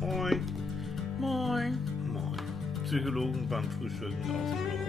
Moin. Moin. Moin. Psychologen beim Frühstücken aus dem Büro.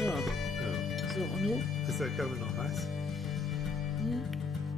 Ja, Ja. so, und du? Ist der Körper noch heiß?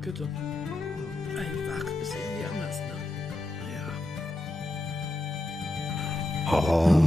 Bitte. Ein Wach ist irgendwie anders, ne? Ja. Oh.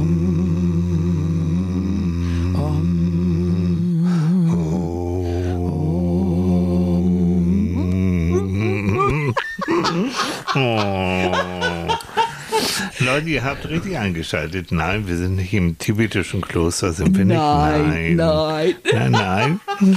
Leute, ihr habt richtig eingeschaltet. Nein, wir sind nicht im tibetischen Kloster, sind wir Nein, nicht? nein. Nein, nein.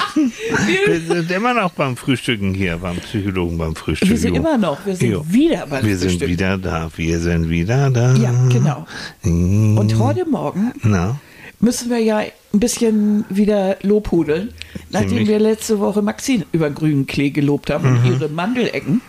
wir sind immer noch beim Frühstücken hier, beim Psychologen beim Frühstücken. Wir sind immer noch, wir sind Jo. wieder beim Wir sind wieder da, wir sind wieder da. Ja, genau. Mhm. Und heute Morgen Na, müssen wir ja ein bisschen wieder lobhudeln, nachdem Ziemlich. wir letzte Woche Maxine über grünen Klee gelobt haben Mhm. und ihre Mandelecken.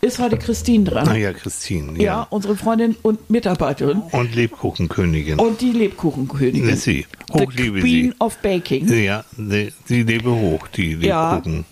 Ist heute Christine dran. ah ja, Christine. ja. Ja. unsere Freundin und Mitarbeiterin. Und Lebkuchenkönigin. Und die Lebkuchenkönigin. sie. The Hoch liebe Queen sie. of Baking. Ja, sie, sie lebe hoch, die Ja. Lebkuchen.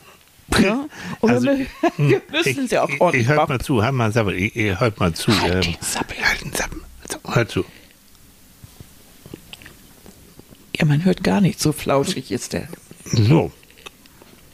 Ja. Und Also, wir, wir müssen sie auch ich, ordentlich ich hört machen. mal zu, hört mal Sabbel, ihr, ihr hört mal zu. Halt ähm, den Sabbel. Halt den hört zu. Ja, man hört gar nicht, so flauschig ist der. So.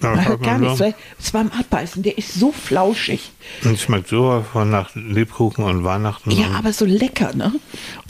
Ja, Man hört gar nichts, so. es beim Abbeißen, der ist so flauschig. Und schmeckt so von nach Lebkuchen und Weihnachten. Ja, und, aber so lecker, ne?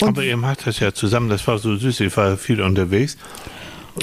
Und aber ihr macht das ja zusammen, das war so süß, ich war viel unterwegs.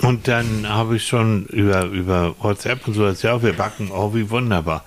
Und dann habe ich schon über, über WhatsApp und so erzählt, ja, wir backen, oh, wie wunderbar.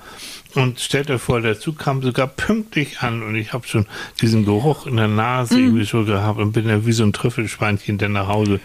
Und stellt euch vor, der Zug kam sogar pünktlich an und ich habe schon diesen Geruch in der Nase Mhm. irgendwie so gehabt und bin ja wie so ein Trüffelschweinchen dann nach Hause.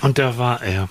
Und da war er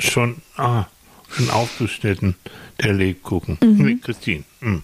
schon, ah, schon aufgeschnitten, der Lebkuchen. Mhm. Nee, Christine. mm.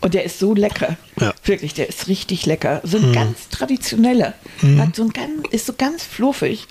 Und der ist so lecker. Ja. Wirklich, der ist richtig lecker. So ein ganz traditioneller. Hat so ein ganz, ist so ganz fluffig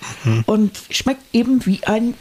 und schmeckt eben wie ein,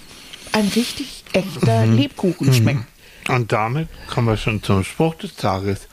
ein richtig echter Lebkuchen schmeckt. Und damit kommen wir schon zum Spruch des Tages.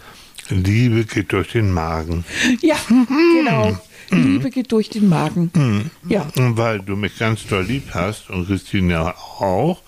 Liebe geht durch den Magen. Ja, genau. Liebe geht durch den Magen. Ja, Und weil du mich ganz doll lieb hast und Christine ja auch,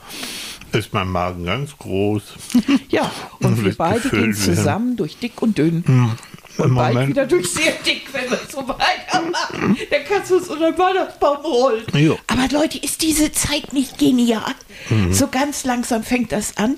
ist mein Magen ganz groß. ja. Und Und wir beide gehen werden. zusammen durch dick und dünn. Im Und bald Moment- wieder durch sehr dick, wenn wir so weitermachen. Dann kannst du uns unter den Weihnachtsbaum holen. Jo. Aber Leute, ist diese Zeit nicht genial? So ganz langsam fängt das an,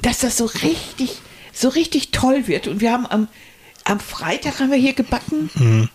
dass das so richtig, so richtig toll wird. Und wir haben am, am Freitag haben wir hier gebacken.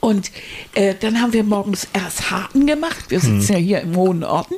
Und äh, dann haben wir morgens erst Harten gemacht. Wir sitzen ja hier im hohen Norden.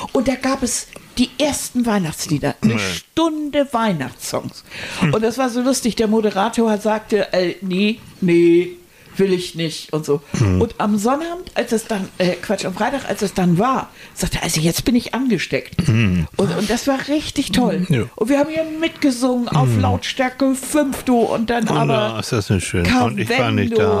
Und da gab es die ersten Weihnachtslieder. Eine. Stunde Weihnachtssongs. Und das war so lustig. Der Moderator sagte, äh, nee, nee, will ich nicht und so. Und am Sonnabend, als es dann, äh, Quatsch, am Freitag, als es dann war, sagte er, also jetzt bin ich angesteckt. Und, und das war richtig toll. Ja. Und wir haben hier mitgesungen auf Lautstärke 5 du und dann Und aber ist das nicht schön. Und ich war nicht da.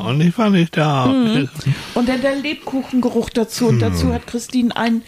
Und ich war nicht da. und dann der Lebkuchengeruch dazu. Und Hm. dazu hat Christine ein,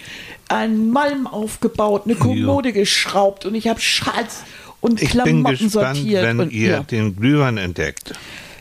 ein Malm aufgebaut, eine Kommode geschraubt und ich habe Schals und Ich bin Klamotten gespannt, sortiert. wenn und, ihr ja. den Glühwein entdeckt.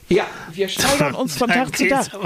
ja, wir steigern uns von Tag zu Tag.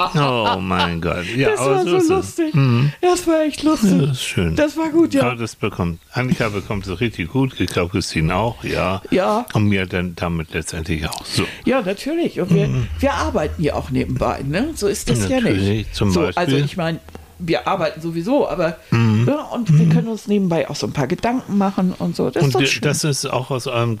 Oh mein Gott. Ja, Das war so so lustig. Das war echt lustig. Das ist schön. Das war gut, ja. Aber das bekommt, Annika bekommt es richtig gut. Ich glaube, Christine auch, ja. Ja. Und mir dann damit letztendlich auch. So. Ja, natürlich. Und wir, wir arbeiten ja auch nebenbei, ne? So ist das ja Mhm. Natürlich, nicht. zum so, Beispiel. Also ich meine, wir arbeiten sowieso, aber Mhm. ja, und wir können uns nebenbei auch so ein paar Gedanken machen und so. Das ist Und schön. das ist auch aus eurem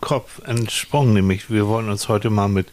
Kopf entsprungen, nämlich wir wollen uns heute mal mit,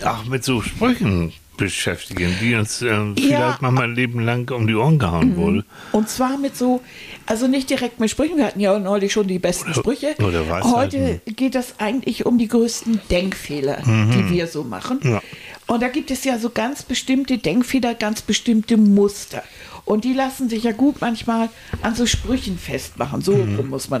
ach, mit so Sprüchen beschäftigen, die uns ähm, vielleicht mal ein Leben lang um die Ohren gehauen wurde. Und zwar mit so, also nicht direkt mit Sprüchen, wir hatten ja neulich schon die besten Sprüche. Oder Weisheiten. Heute geht es eigentlich um die größten Denkfehler, die wir so machen. Ja. Und da gibt es ja so ganz bestimmte Denkfehler, ganz bestimmte Muster. Und die lassen sich ja gut manchmal an so Sprüchen festmachen. So rum muss man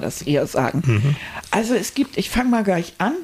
das eher sagen. Also es gibt, ich fange mal gleich an,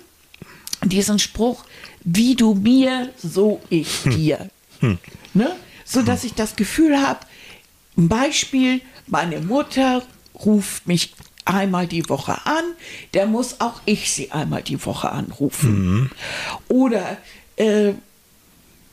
diesen Spruch, wie du mir, so ich dir. Ne? So dass ich das Gefühl habe, ein Beispiel, meine Mutter ruft mich einmal die Woche an, der muss auch ich sie einmal die Woche anrufen. Oder äh,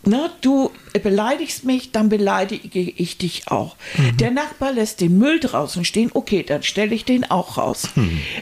na, du beleidigst mich, dann beleidige ich dich auch. Der Nachbar lässt den Müll draußen stehen, okay, dann stelle ich den auch raus.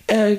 Äh,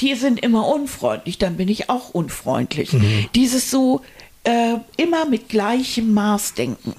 die sind immer unfreundlich, dann bin ich auch unfreundlich. Dieses so äh, immer mit gleichem Maß denken.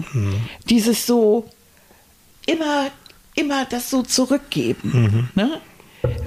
Dieses so immer, immer das so zurückgeben. Ne?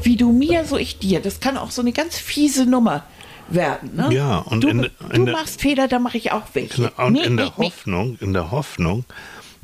Wie du mir, so ich dir. Das kann auch so eine ganz fiese Nummer werden. Ne? Ja, und du, in- du in der- machst Fehler, da mache ich auch welche. Genau, Und Nee, in der nicht. Hoffnung, in der Hoffnung,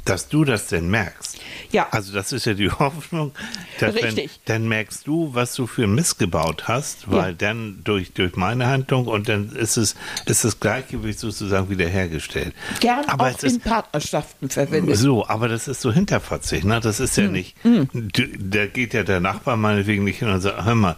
dass du das denn merkst. Ja. Also das ist ja die Hoffnung, dass wenn, Richtig. dann merkst du, was du für Mist gebaut hast, weil Ja. dann durch, durch meine Handlung und dann ist es ist das Gleichgewicht sozusagen wiederhergestellt. Gern aber auch es ist in Partnerschaften verwendet. so, aber das ist so hinterfotzig, ne? Das ist ja Hm. nicht. Du, da geht ja der Nachbar meinetwegen nicht hin und sagt, hör mal,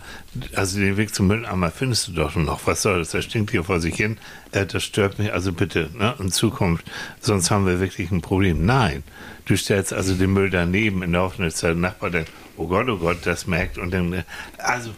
also den Weg zum Mülleimer findest du doch noch. Was soll das? Der stinkt hier vor sich hin. Äh, das stört mich. Also bitte, ne? In Zukunft, sonst haben wir wirklich ein Problem. Nein. Du stellst also den Müll daneben in der Hoffnung, dass der Nachbar dann, oh Gott, oh Gott, das merkt und dann, äh, also.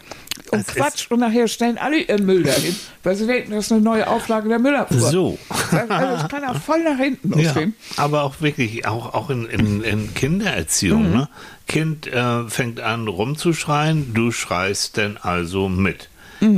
Und Quatsch, und nachher stellen alle ihren Müll dahin, weil sie denken, das ist eine neue Auflage der Müllabfuhr. So. Also das kann auch voll nach hinten Ja, losgehen. aber auch wirklich, auch, auch in, in, in Kindererziehung. Ne? Kind äh, fängt an rumzuschreien, du schreist dann also mit.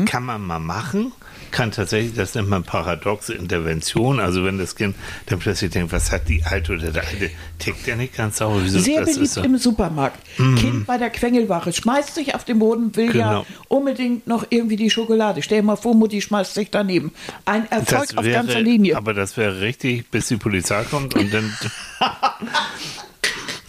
Kann man mal machen, kann tatsächlich, das nennt man paradoxe Intervention, also wenn das Kind dann plötzlich denkt, was hat die Alte oder der Alte, tickt der nicht ganz sauber. Wieso, Sehr das beliebt so- im Supermarkt. Kind bei der Quengelware schmeißt sich auf den Boden, will ja Genau. unbedingt noch irgendwie die Schokolade. Stell dir mal vor, Mutti schmeißt sich daneben. Ein Erfolg das auf wäre, ganzer Linie. Aber das wäre richtig, bis die Polizei kommt und dann.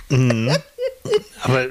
Mhm. Aber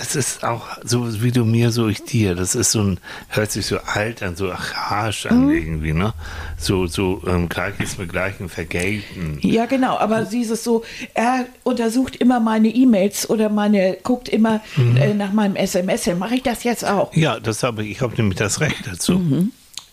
es ist auch so wie du mir, so ich dir. Das ist so ein, hört sich so alt an, so archaisch an Mhm. irgendwie, ne? So, so ähm, Gleiches mit Gleichem vergelten. Ja, genau, aber dieses so, er untersucht immer meine E-Mails oder meine, guckt immer Mhm. äh, nach meinem SMS, dann mache ich das jetzt auch. Ja, das habe ich, ich habe nämlich das Recht dazu. Mhm.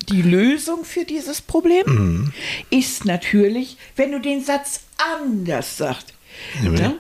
Die Lösung für dieses Problem Mhm. ist natürlich, wenn du den Satz anders sagst. Nämlich? Ne?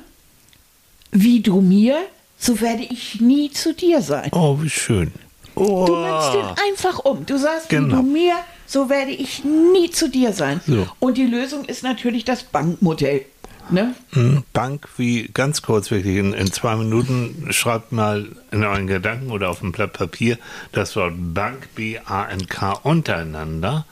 Wie du mir, so werde ich nie zu dir sein. Oh, wie schön. Oh. Du nimmst den einfach um. Du sagst, wie Genau. du mir, so werde ich nie zu dir sein. So. Und die Lösung ist natürlich das Bankmodell. Ne? Hm, Bank, wie ganz kurz wirklich in, in zwei Minuten, schreibt mal in euren Gedanken oder auf ein Blatt Papier das Wort Bank, B-A-N-K untereinander.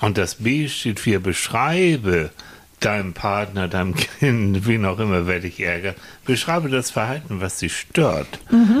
Und das B steht für beschreibe deinem Partner, deinem Kind, wen auch immer, wer dich ärgert. Beschreibe das Verhalten, was dich stört.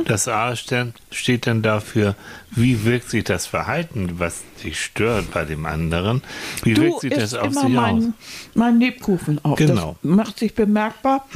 Das A steht, dann dafür, wie wirkt sich das Verhalten, was dich stört bei dem anderen, wie Du wirkt sich das auf immer sich aus. mein, mein Lebkuchen auf. Genau. Das macht sich bemerkbar.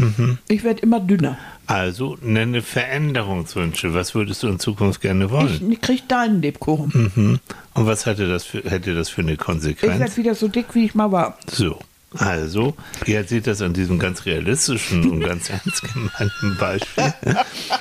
Ich werde immer dünner. Also nenne Veränderungswünsche. Was würdest du in Zukunft gerne wollen? Ich krieg deinen Lebkuchen. Mhm. Und was hätte das für, hätte das für eine Ich Konsequenz? werde wieder so dick, wie ich mal war. So. Also, ihr seht das an diesem ganz realistischen und ganz ernst gemeinten Beispiel.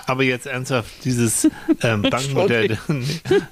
Aber jetzt ernsthaft, dieses ähm, Bankmodell,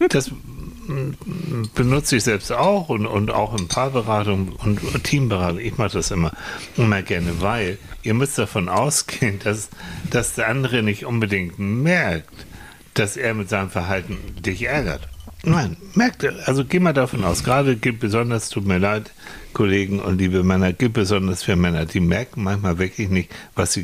das mm, benutze ich selbst auch und, und auch in Paarberatung und Teamberatung. Ich mache das immer, immer gerne, weil ihr müsst davon ausgehen, dass, dass der andere nicht unbedingt merkt, dass er mit seinem Verhalten dich ärgert. Nein, merkt er. Also geh mal davon aus, gerade besonders, tut mir leid, Kollegen und liebe Männer, gilt besonders für Männer, die merken manchmal wirklich nicht, was sie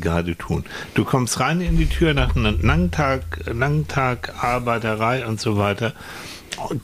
gerade tun. Du kommst rein in die Tür nach einem langen Tag, langen Tag Arbeiterei und so weiter,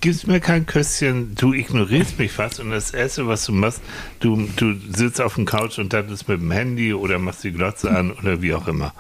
gibst mir kein Küsschen, du ignorierst mich fast und das Erste, was du machst, du, du sitzt auf dem Couch und daddelst mit dem Handy oder machst die Glotze an oder wie auch immer.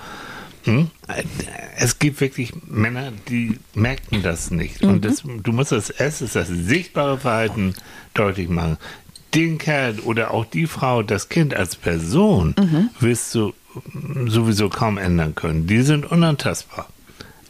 Hm? Es gibt wirklich Männer, die merken das nicht. Und das, du musst als erstes das sichtbare Verhalten deutlich machen. Den Kerl oder auch die Frau, das Kind als Person, wirst du sowieso kaum ändern können. Die sind unantastbar.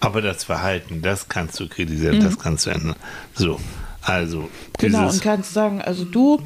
Aber das Verhalten, das kannst du kritisieren, das kannst du ändern. So, also Genau, und kannst sagen, also du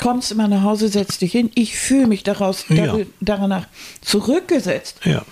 kommst immer nach Hause, setzt dich hin, ich fühle mich daraus, Ja. danach zurückgesetzt. ja.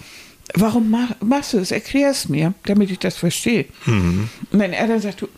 Warum mach, machst du es? Erklär es mir, damit ich das verstehe. Mhm. Und wenn er dann sagt, du,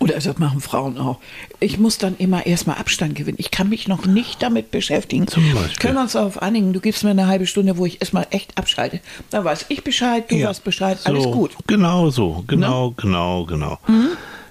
oder das machen Frauen auch, ich muss dann immer erstmal Abstand gewinnen. Ich kann mich noch nicht damit beschäftigen. Zum Beispiel. Können wir uns darauf einigen, du gibst mir eine halbe Stunde, wo ich erstmal echt abschalte. Dann weiß ich Bescheid, du Ja. weißt Bescheid, So, alles gut. Ne? Genau so, genau, genau, genau.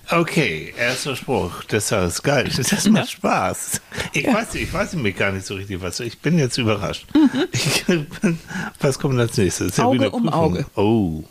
Okay, erster Spruch, das ist geil, das macht Spaß. Ich weiß, ich weiß nämlich gar nicht so richtig was. Ich bin jetzt überrascht. Ich bin, was kommt als nächstes? Ja Mhm. Auge wieder um. Auge. Oh,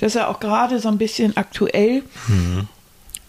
Das ist ja auch gerade so ein bisschen aktuell. Mhm.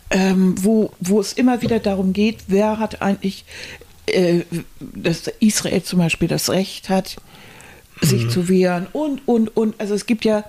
Ähm, wo, wo es immer wieder darum geht, wer hat eigentlich, äh, dass Israel zum Beispiel das Recht hat, sich Mhm. zu wehren und, und, und. Also es gibt ja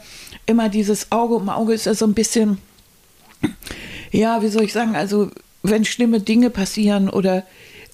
immer dieses Auge um Auge, ist ja so ein bisschen, ja, wie soll ich sagen, also wenn schlimme Dinge passieren oder,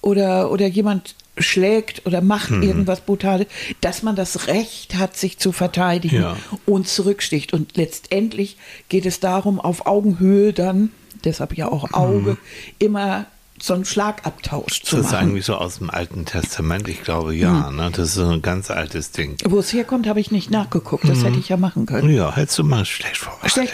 oder, oder jemand schlägt oder macht Mhm. irgendwas Brutales, dass man das Recht hat, sich zu verteidigen Ja. und zurücksticht. Und letztendlich geht es darum, auf Augenhöhe dann, deshalb ja auch Auge, immer so einen Schlagabtausch zu Mhm. Das ist machen. eigentlich so aus dem Alten Testament, ich glaube ja. Hm. Ne? Das ist so ein ganz altes Ding. Wo es herkommt, habe ich nicht nachgeguckt. Das hätte ich ja machen können. Ja, hättest du mal schlecht vorbei. Schlecht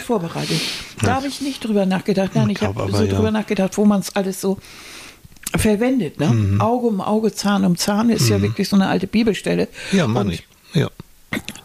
vorbereitet. Da habe ich nicht drüber nachgedacht. Nein, ich glaub habe so ja. drüber nachgedacht, wo man es alles so verwendet. Ne? Mhm. Auge um Auge, Zahn um Zahn ist ja wirklich so eine alte Bibelstelle. Ja, Mann, Und ich. Ja.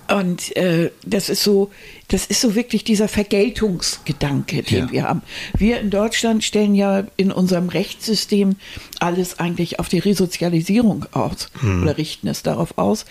Und äh, das ist so, das ist so wirklich dieser Vergeltungsgedanke, den Ja. wir haben. Wir in Deutschland stellen ja in unserem Rechtssystem alles eigentlich auf die Resozialisierung aus oder richten es darauf aus.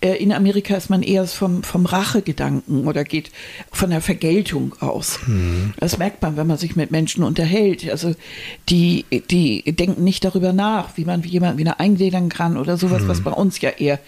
Äh, in Amerika ist man eher vom, vom Rachegedanken oder geht von der Vergeltung aus. Das merkt man, wenn man sich mit Menschen unterhält. Also die, die denken nicht darüber nach, wie man jemanden wieder eingliedern kann oder sowas, was bei uns ja eher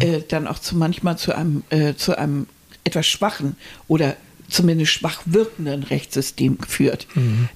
äh, dann auch zu manchmal zu einem, äh, zu einem etwas schwachen oder zumindest schwach wirkenden Rechtssystem führt.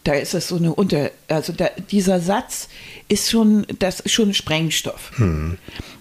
Da ist es so eine Unter, also da, dieser Satz ist schon, das ist schon Sprengstoff.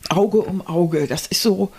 Auge um Auge, das ist so,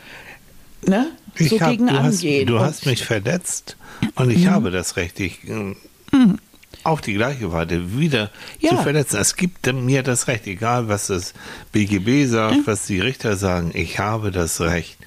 ne, Ich so hab, gegen du hast, angehen. du Und- hast mich verletzt und ich habe das Recht, ähm, auf die gleiche Weise wieder Ja. zu verletzen. Es gibt mir das Recht, egal was das BGB sagt, was die Richter sagen, ich habe das Recht.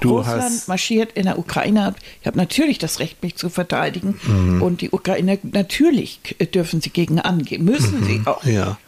Du Russland hast marschiert in der Ukraine. Ich habe natürlich das Recht, mich zu verteidigen. Mhm. Und die Ukrainer, natürlich dürfen sie gegen angehen, müssen sie auch. Mhm. ja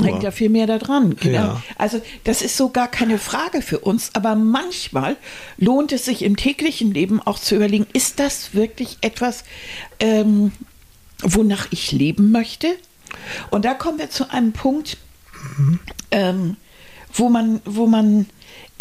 Hängt nur ja viel mehr da dran. Genau. Ja. Also das ist so gar keine Frage für uns, aber manchmal lohnt es sich im täglichen Leben auch zu überlegen, ist das wirklich etwas, ähm, wonach ich leben möchte? Und da kommen wir zu einem Punkt, ähm, wo man, wo man,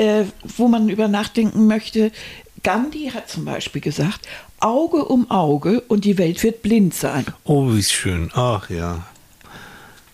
äh, wo man über nachdenken möchte. Gandhi hat zum Beispiel gesagt, Auge um Auge und die Welt wird blind sein. oh wie schön ach ja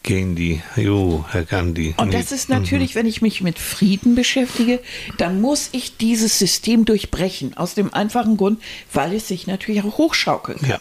Gandhi jo Herr Gandhi Und das ist natürlich, wenn ich mich mit Frieden beschäftige, dann muss ich dieses System durchbrechen. Aus dem einfachen Grund, weil es sich natürlich auch hochschaukeln kann. Ja.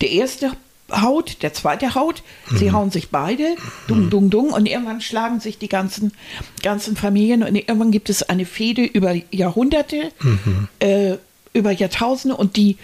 Der erste haut, der zweite haut, sie hauen sich beide, dung, dung, dung, und irgendwann schlagen sich die ganzen, ganzen Familien und irgendwann gibt es eine Fehde über Jahrhunderte, äh, über Jahrtausende und die,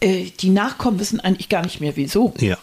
äh, die Nachkommen wissen eigentlich gar nicht mehr wieso. ja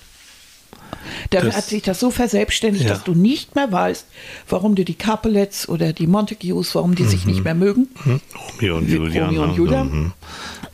Da Das- hat sich das so verselbstständigt, Ja. dass du nicht mehr weißt, warum du die Capulets oder die Montagues, warum die sich nicht mehr mögen. hm? Romeo und Julia Romeo und? Julia. Mhm.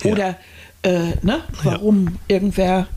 Ja. Oder äh, ne, warum irgendwer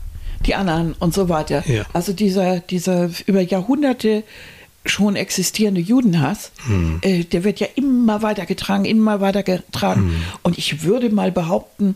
die anderen und so weiter. Ja. Also dieser, dieser über Jahrhunderte schon existierende Judenhass, Hm. äh, der wird ja immer weiter getragen, immer weiter getragen. Hm. Und ich würde mal behaupten,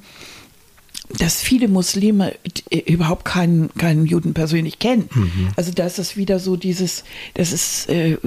dass viele Muslime äh, überhaupt keinen, keinen Juden persönlich kennen. Mhm. Also da ist es wieder so dieses, das ist, äh,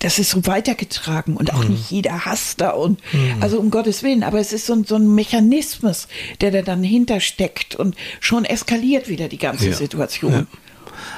das ist so weitergetragen und auch Mhm. nicht jeder hasst da und also um Gottes Willen, aber es ist so, ein- so ein Mechanismus, der da dann hintersteckt und schon eskaliert wieder die ganze Ja. Situation. Ja.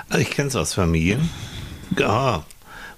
Also ich kenne es aus Familien, ah,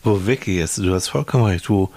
wo wirklich ist, du hast vollkommen recht, wo,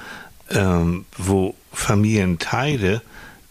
ähm, wo Familienteile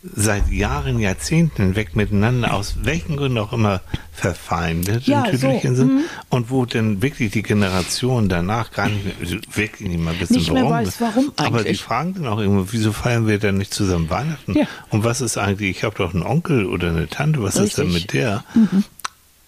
seit Jahren, Jahrzehnten hinweg miteinander aus welchen Gründen auch immer verfeindet Ja, Tüdelchen so, mhm. sind und wo dann wirklich die Generation danach gar nicht mehr, also wirklich nicht mal wissen, Nicht mehr warum. weiß, warum Aber die eigentlich. fragen dann auch immer, wieso feiern wir denn nicht zusammen Weihnachten? Ja. Und was ist eigentlich, ich habe doch einen Onkel oder eine Tante, was ist denn Richtig. mit der?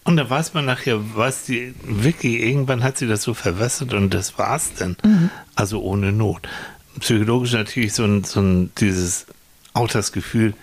Und da weiß man nachher, was die, wirklich, irgendwann hat sie das so verwässert und das war's dann. Also ohne Not. Psychologisch natürlich so ein, so ein, dieses, auch das Gefühl,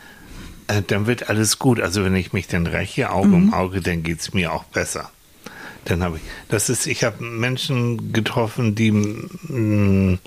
äh, dann wird alles gut. Also wenn ich mich dann räche, Auge um Auge, dann geht's mir auch besser. Dann habe ich, das ist, ich habe Menschen getroffen, die, mh,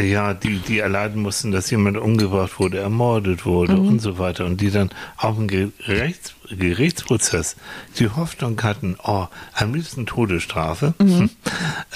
ja, die, die erleiden mussten, dass jemand umgebracht wurde, ermordet wurde und so weiter. Und die dann auch im Gerichts, Gerichtsprozess die Hoffnung hatten, oh, am liebsten Todesstrafe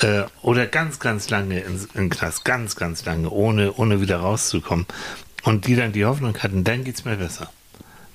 äh, oder ganz, ganz lange in den Knast, ganz, ganz lange, ohne, ohne wieder rauszukommen. Und die dann die Hoffnung hatten, dann geht's mir besser.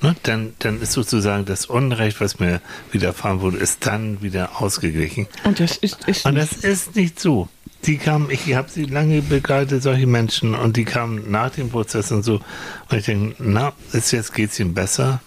Ne? Dann, dann ist sozusagen das Unrecht, was mir widerfahren wurde, ist dann wieder ausgeglichen. Und das ist, ist Und das ist nicht so. Die kamen, ich habe sie lange begleitet, solche Menschen, und die kamen nach dem Prozess und so. Und ich denke, na, ist jetzt geht's ihm besser?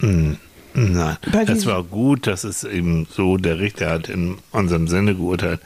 Mm, Nein. Bei Das war gut, dass es eben so, der Richter hat in unserem Sinne geurteilt.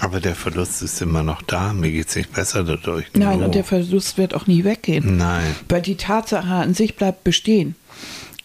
Aber der Verlust ist immer noch da. Mir geht's nicht besser dadurch. Nein, No. und der Verlust wird auch nie weggehen. Nein. Weil die Tatsache an sich bleibt bestehen.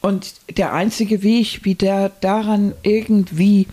Und der einzige Weg, wie der daran irgendwie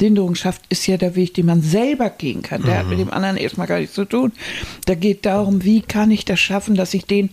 Linderung schafft, ist ja der Weg, den man selber gehen kann. Der hat mit dem anderen erstmal gar nichts zu tun. Da geht darum, wie kann ich das schaffen, dass ich den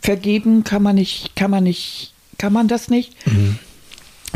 vergeben kann man nicht, kann man nicht, kann man das nicht.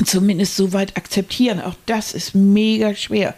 Zumindest so weit akzeptieren. Auch das ist mega schwer.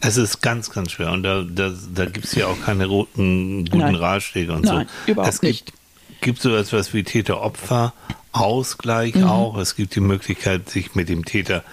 Es ist ganz, ganz schwer. Und da, da, da gibt es ja auch keine roten, guten Nein. Ratschläge und Nein, so. überhaupt es gibt, gibt so etwas wie Täter-Opfer-Ausgleich Mhm. auch. Es gibt die Möglichkeit, sich mit dem Täter,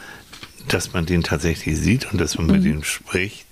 dass man den tatsächlich sieht und dass man Mhm. mit ihm spricht.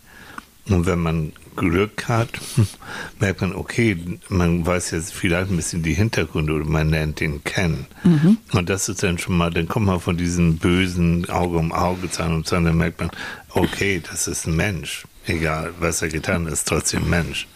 Und wenn man Glück hat, merkt man, okay, man weiß jetzt vielleicht ein bisschen die Hintergründe oder man lernt den kennen. Mhm. Und das ist dann schon mal, dann kommt man von diesen bösen Auge um Auge, Zahn um Zahn, dann merkt man, okay, das ist ein Mensch. Egal, was er getan hat, ist trotzdem Mensch.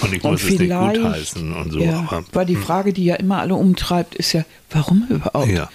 Und ich Und muss es nicht gutheißen und so. ja, aber, weil die Frage, die ja immer alle umtreibt, ist ja, warum überhaupt? Ja.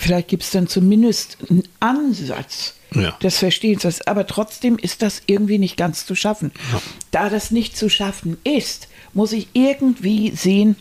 Vielleicht gibt es dann zumindest einen Ansatz Ja. des Verstehens. Aber trotzdem ist das irgendwie nicht ganz zu schaffen. Ja. Da das nicht zu schaffen ist, muss ich irgendwie sehen,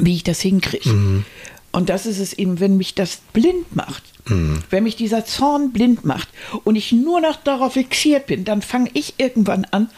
wie ich das hinkriege. Mhm. Und das ist es eben, wenn mich das blind macht. Mhm. Wenn mich dieser Zorn blind macht und ich nur noch darauf fixiert bin, dann fange ich irgendwann an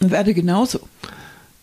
und werde genauso.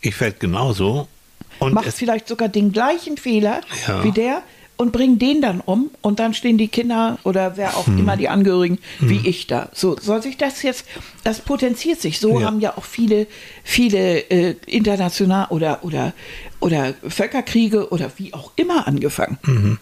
ich werde genauso. Und Macht es, vielleicht sogar den gleichen Fehler Ja. wie der und bringt den dann um und dann stehen die Kinder oder wer auch Hm. immer die Angehörigen wie ich da. So soll sich das jetzt, das potenziert sich. So Ja. haben ja auch viele, viele äh, international oder oder oder Völkerkriege oder wie auch immer angefangen. Hm.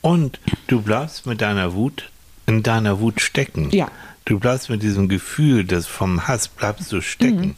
Und du bleibst mit deiner Wut in deiner Wut stecken. Ja. Du bleibst mit diesem Gefühl des vom Hass bleibst du stecken. Mhm.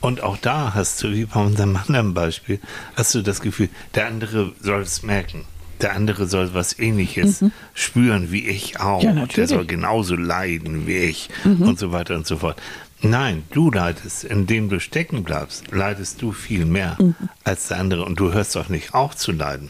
Und auch da hast du, wie bei unserem anderen Beispiel, hast du das Gefühl, der andere soll es merken. Der andere soll was ähnliches spüren wie ich auch. Mhm. Ja, der. Mhm. soll genauso leiden wie ich und so weiter und so fort. Nein, du leidest, indem du stecken bleibst, leidest du viel mehr Mhm. als der andere und du hörst auch nicht auf zu leiden.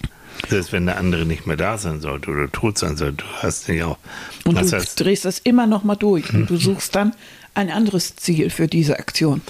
Selbst wenn der andere nicht mehr da sein sollte oder tot sein sollte, du hörst nicht auf. Und das du heißt, drehst das immer noch mal durch und Mhm. du suchst dann ein anderes Ziel für diese Aktion.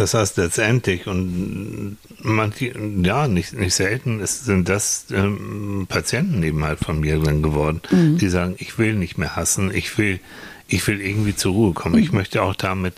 Das heißt letztendlich, und manche, ja, nicht, nicht selten ist, sind das ähm, Patienten eben halt von mir dann geworden, Mhm. die sagen, ich will nicht mehr hassen, ich will, ich will irgendwie zur Ruhe kommen. Mhm. Ich möchte auch damit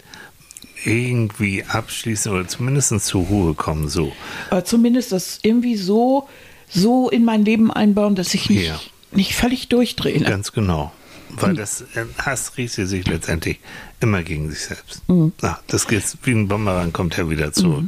irgendwie abschließen oder zumindest zur Ruhe kommen, so. Aber zumindest das irgendwie so, so in mein Leben einbauen, dass ich nicht, Ja. nicht völlig durchdrehe. ne? Ganz genau. Weil das äh, Hass richtet sich letztendlich immer gegen sich selbst. Hm. Na, das geht wie ein Bumerang, kommt er wieder zurück.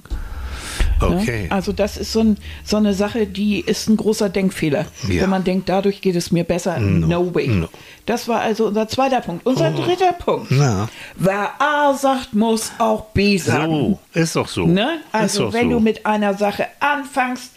Okay. Ne? Also das ist so, ein, so eine Sache, die ist ein großer Denkfehler. Ja. Wenn man denkt, dadurch geht es mir besser. No, No, way. no. Das war also unser zweiter Punkt. Unser dritter Punkt. Na. Wer A sagt, muss auch B sagen. So, ist doch so. Ne? Also wenn so. du mit einer Sache anfängst,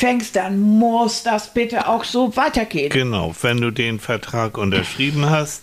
fängst, dann muss das bitte auch so weitergehen. Genau, wenn du den Vertrag unterschrieben hast,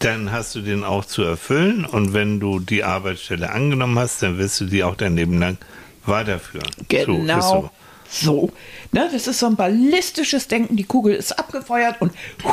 dann hast du den auch zu erfüllen und wenn du die Arbeitsstelle angenommen hast, dann wirst du die auch dein Leben lang weiterführen. Genau so. so. Ne, das ist so ein ballistisches Denken. Die Kugel ist abgefeuert und puh,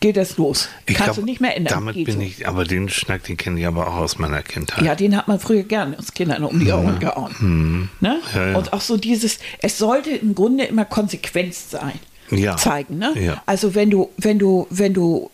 geht es los. Ich Kannst glaub, du nicht mehr ändern. Damit Geht bin so. ich, aber den Schnack, den kenne ich aber auch aus meiner Kindheit. Ja, den hat man früher gerne uns Kindern um die Ohren gehauen. Ne? Mhm. Ja, ja. Und auch so dieses, es sollte im Grunde immer Konsequenz sein. Ja. Zeigen, ne? Ja. Also wenn du, wenn du, wenn du,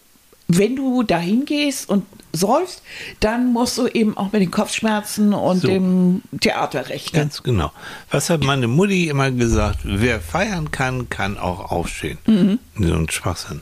wenn du dahin gehst und säufst, dann musst du eben auch mit den Kopfschmerzen und So. dem Theater rechnen. Ganz genau. Was hat meine Mutti immer gesagt? Wer feiern kann, kann auch aufstehen. Mhm. So ein Schwachsinn.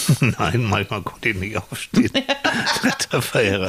Nein, manchmal konnte ich nicht aufstehen. Flatterfeierer.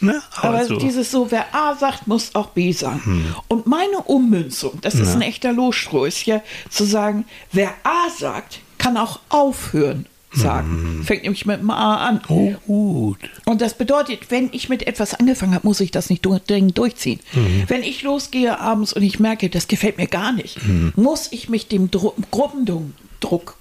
Ne? Aber, Aber so. dieses so, wer A sagt, muss auch B sagen. Und meine Ummünzung, das ist Ja. ein echter Losstroh, ist ja zu sagen, wer A sagt, kann auch aufhören sagen. Fängt nämlich mit dem A an. oh, gut. Und das bedeutet, wenn ich mit etwas angefangen habe, muss ich das nicht dringend durchziehen. Wenn ich losgehe abends und ich merke, das gefällt mir gar nicht, muss ich mich dem Gruppendung Gruppendruck,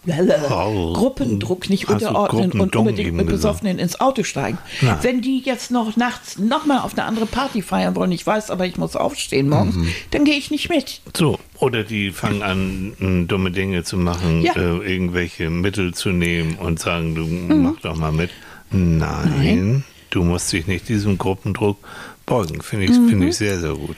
Oh. Gruppendruck nicht Also unterordnen und unbedingt mit gesagt. Besoffenen ins Auto steigen. Nein. Wenn die jetzt noch nachts nochmal auf eine andere Party feiern wollen, ich weiß, aber ich muss aufstehen morgens, Mhm. dann gehe ich nicht mit. So, oder die fangen an, dumme Dinge zu machen, Ja. äh, irgendwelche Mittel zu nehmen und sagen, du mach doch mal mit. Nein, du musst dich nicht diesem Gruppendruck beugen. Finde ich, finde ich sehr, sehr gut.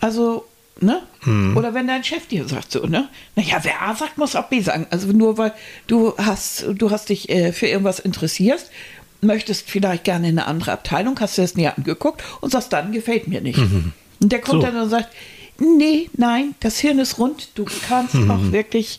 Also, ne? Mhm. Oder wenn dein Chef dir sagt so, ne? Naja, wer A sagt, muss auch B sagen. Also nur weil du hast, du hast dich äh, für irgendwas interessierst, möchtest vielleicht gerne in eine andere Abteilung, hast du das näher angeguckt und sagst dann, gefällt mir nicht. Und der kommt Mhm. So. dann und sagt, nee, nein, das Hirn ist rund, du kannst Mhm. auch wirklich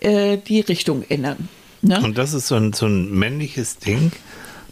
äh, die Richtung ändern. Ne? Und das ist so ein, so ein männliches Ding.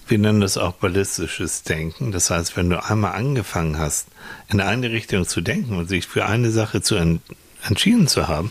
Wir nennen das auch ballistisches Denken. Das heißt, wenn du einmal angefangen hast, in eine Richtung zu denken und sich für eine Sache zu en entschieden zu haben,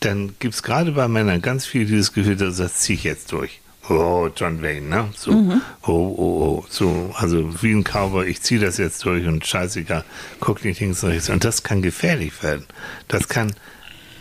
dann gibt es gerade bei Männern ganz viel dieses Gefühl, dass das ziehe ich jetzt durch. Oh, John Wayne, ne? So, oh, oh, oh. So, also wie ein Cowboy, ich ziehe das jetzt durch und scheißegal, guck nicht links und rechts. Und das kann gefährlich werden. Das kann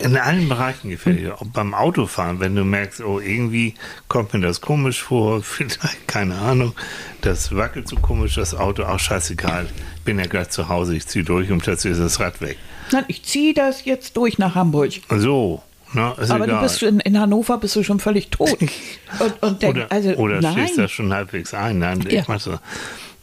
in allen Bereichen gefährlich. Auch beim Autofahren, wenn du merkst, oh, irgendwie kommt mir das komisch vor, vielleicht, keine Ahnung, das wackelt so komisch, das Auto, auch scheißegal, bin ja gleich zu Hause, ich ziehe durch und plötzlich ist das Rad weg. Nein, ich ziehe das jetzt durch nach Hamburg. So, ne, ist Aber egal. du bist in, in Hannover bist du schon völlig tot. Und, und denk, oder also, oder nein. schließt das schon halbwegs ein. Nein, Ja. ich mach so.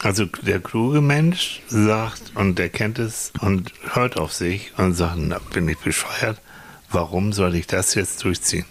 Also der kluge Mensch sagt und der kennt es und hört auf sich und sagt, na, bin ich bescheuert? Warum soll ich das jetzt durchziehen?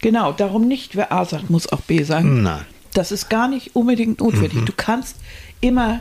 Genau, darum nicht, wer A sagt, muss auch B sagen. Nein. Das ist gar nicht unbedingt notwendig. Mhm. Du kannst immer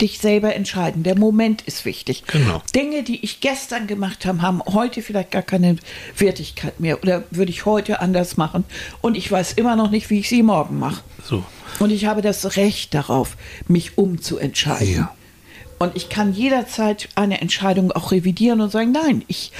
dich selber entscheiden. Der Moment ist wichtig. Genau. Dinge, die ich gestern gemacht habe, haben heute vielleicht gar keine Wertigkeit mehr oder würde ich heute anders machen und ich weiß immer noch nicht, wie ich sie morgen mache. So. Und ich habe das Recht darauf, mich umzuentscheiden. Ja. Und ich kann jederzeit eine Entscheidung auch revidieren und sagen, nein, ich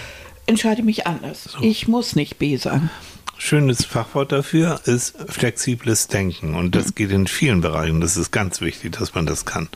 entscheide mich anders. Ich muss nicht B sagen. Schönes Fachwort dafür ist flexibles Denken. Und das geht in vielen Bereichen. Das ist ganz wichtig, dass man das kann.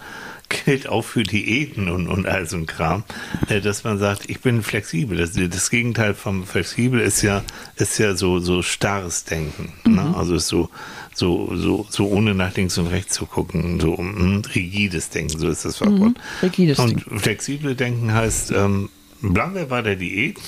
Gilt auch für Diäten und, und all so ein Kram, äh, dass man sagt, ich bin flexibel. Das, das Gegenteil vom flexibel ist ja, ist ja so, so starres Denken. Ne? Also ist so, so, so, so ohne nach links und rechts zu gucken. So mm, rigides Denken, so ist das Fachwort. rigides und Denken. flexible Denken heißt, ähm, bleiben wir bei der Diät.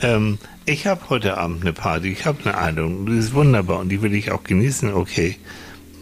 Ähm, ich habe heute Abend eine Party, ich habe eine Einladung, die ist wunderbar und die will ich auch genießen, okay.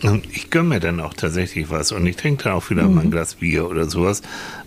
Und ich gönne mir dann auch tatsächlich was und ich trinke dann auch wieder mal ein Glas Bier oder sowas.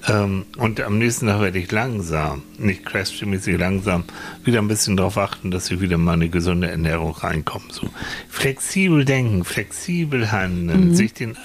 Ähm, und am nächsten Tag werde ich langsam, nicht crashmäßig langsam, wieder ein bisschen darauf achten, dass ich wieder mal eine gesunde Ernährung reinkomme. So flexibel denken, flexibel handeln, sich den,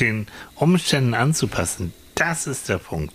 den Umständen anzupassen, das ist der Punkt.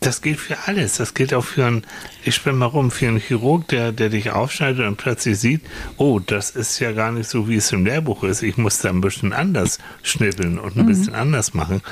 Das gilt für alles. Das gilt auch für einen, ich spinne mal rum, für einen Chirurg, der, der dich aufschneidet und plötzlich sieht, oh, das ist ja gar nicht so, wie es im Lehrbuch ist. Ich muss da ein bisschen anders schnippeln und ein bisschen anders machen.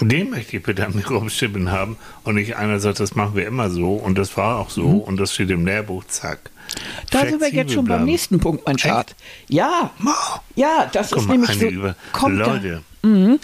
Den möchte ich bitte an mir rumschnippeln haben und nicht einer sagt, das machen wir immer so und das war auch so und das steht im Lehrbuch, zack. Da sind wir jetzt schon beim bleiben. nächsten Punkt, mein Schat. Ja, ja, das Guck ist nämlich so. über Leute.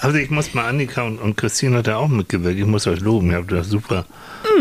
Also ich muss mal Annika und, und Christine hat da auch mitgewirkt. Ich muss euch loben. Ihr habt da super,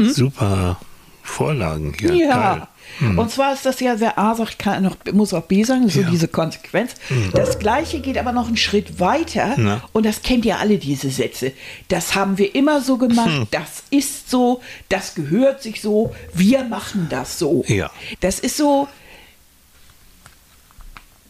super Vorlagen hier. Mhm. Ja. Mhm. Und zwar ist das ja, wer A sagt, kann noch, muss auch B sagen, so Ja. Mhm. diese Konsequenz. Das Gleiche geht aber noch einen Schritt weiter. Na? Und das kennt ihr alle, diese Sätze. Das haben wir immer so gemacht, Hm. das ist so, das gehört sich so, wir machen das so. Ja. Das ist so,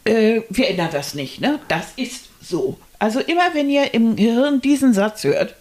äh, wir ändern das nicht, ne? Das ist so. Also immer wenn ihr im Gehirn diesen Satz hört,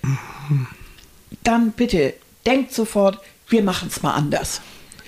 dann bitte denkt sofort, wir machen es mal anders.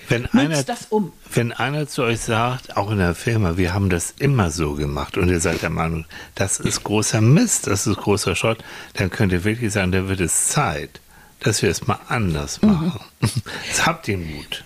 Wenn einer, das um. wenn einer zu euch sagt, auch in der Firma, wir haben das immer so gemacht und ihr seid der Meinung, das ist großer Mist, das ist großer Schrott, dann könnt ihr wirklich sagen, da wird es Zeit, dass wir es mal anders Mhm. machen. habt den Mut.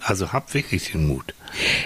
Also habt wirklich den Mut.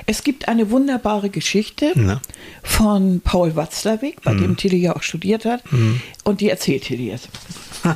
Es gibt eine wunderbare Geschichte Na? von Paul Watzlawick, bei Mhm. dem Tilly ja auch studiert hat. Und die erzählt Tilly jetzt.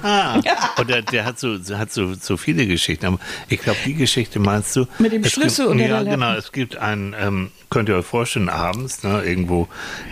Oder der hat so, hat so, so viele Geschichten. Aber ich glaube, die Geschichte meinst du. Mit dem Schlüssel gibt, unter Ja, der genau. Es gibt einen, ähm, könnt ihr euch vorstellen, abends, ne, irgendwo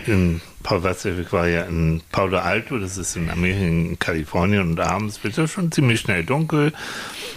in Paul Watzlawick war ja in Palo Alto, das ist in Amerika, in Kalifornien, und abends wird es schon ziemlich schnell dunkel.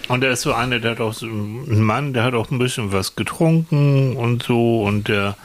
Und er ist so einer, der hat auch so ein Mann, der hat auch ein bisschen was getrunken und so und der,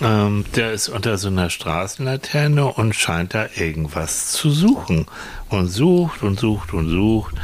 ähm, der ist unter so einer Straßenlaterne und scheint da irgendwas zu suchen. Und sucht und sucht und sucht.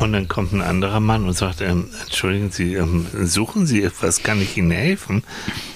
Und dann kommt ein anderer Mann und sagt, ähm, entschuldigen Sie, ähm, suchen Sie etwas, kann ich Ihnen helfen?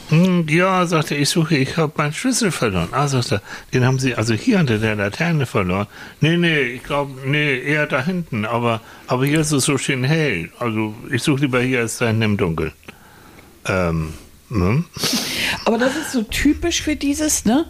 Hm, ja, sagt er, ich suche, ich habe meinen Schlüssel verloren. Ah, sagt er, den haben Sie also hier unter der Laterne verloren. Nee, nee, ich glaube, nee, eher da hinten, aber, aber hier ist es so schön hell. Also ich suche lieber hier als da hinten im Dunkeln. Ähm, hm? Aber das ist so typisch für dieses, ne?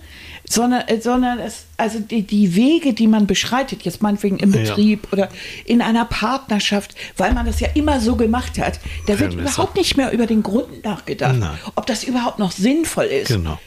Sondern, äh, sondern es, also die, die Wege, die man beschreitet, jetzt meinetwegen im Ja. Betrieb oder in einer Partnerschaft, weil man das ja immer so gemacht hat, da wird Ja, überhaupt nicht mehr über den Grund nachgedacht, Nein. ob das überhaupt noch sinnvoll ist. Genau.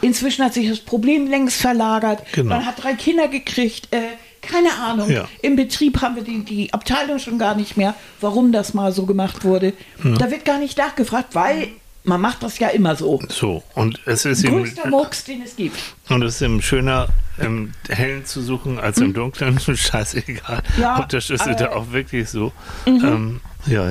Inzwischen hat sich das Problem längst verlagert. Genau. Man hat drei Kinder gekriegt. Äh, keine Ahnung. Ja. Im Betrieb haben wir die, die Abteilung schon gar nicht mehr, warum das mal so gemacht wurde. Hm. Da wird gar nicht nachgefragt, weil man macht das ja immer so. So, und es ist ihm, Größter Murks, den es gibt. und es ist ihm schöner, im Hellen zu suchen als im Dunklen. Scheißegal. Ja, und das ist aber- da auch wirklich so. Mhm. Ähm, ja,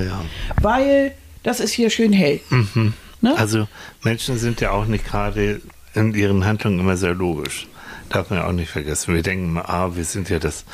ja. Weil das ist hier schön hell. Ne? Also Menschen sind ja auch nicht gerade in ihren Handlungen immer sehr logisch. Darf man ja auch nicht vergessen. Wir denken mal, ah, wir sind ja das,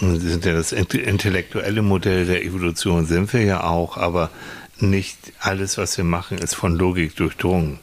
wir sind ja das intellektuelle Modell der Evolution, sind wir ja auch, aber nicht alles, was wir machen, ist von Logik durchdrungen.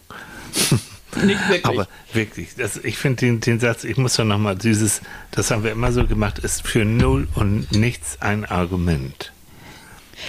Nicht wirklich. Aber wirklich, das, ich finde den, den Satz, ich muss doch nochmal, dieses, das haben wir immer so gemacht, ist für null und nichts ein Argument.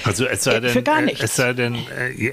Also es sei denn, für gar äh, nichts. es sei denn, äh,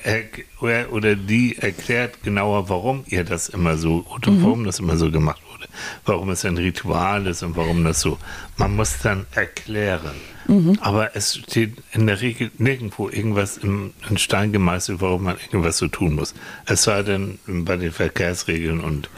er oder die erklärt genauer, warum ihr das immer so oder Mhm. warum das immer so gemacht wurde, warum es ein Ritual ist und warum das so. Man muss dann erklären. Mhm. Aber es steht in der Regel nirgendwo irgendwas im, in Stein gemeißelt, warum man irgendwas so tun muss. Es sei denn bei den Verkehrsregeln und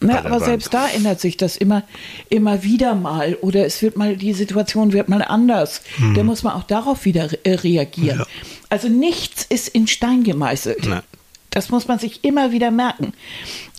Na, aber Bahn. selbst da ändert sich das immer, immer wieder mal. Oder es wird mal, die Situation wird mal anders. Da muss man auch darauf wieder äh, reagieren. Ja. Also nichts ist in Stein gemeißelt. Nein. Das muss man sich immer wieder merken.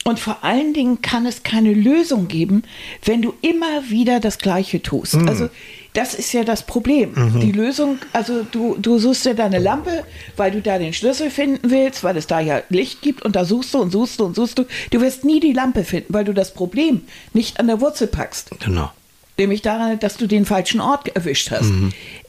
Und vor allen Dingen kann es keine Lösung geben, wenn du immer wieder das Gleiche tust. Also das ist ja das Problem. Die Lösung, also du, du suchst dir deine Lampe, weil du da den Schlüssel finden willst, weil es da ja Licht gibt und da suchst du und suchst du und suchst du. Du wirst nie die Lampe finden, weil du das Problem nicht an der Wurzel packst. Genau. Nämlich daran, dass du den falschen Ort erwischt hast.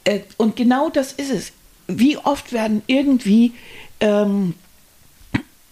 Äh, und genau das ist es. Wie oft werden irgendwie ähm,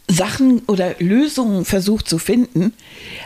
Sachen oder Lösungen versucht zu finden,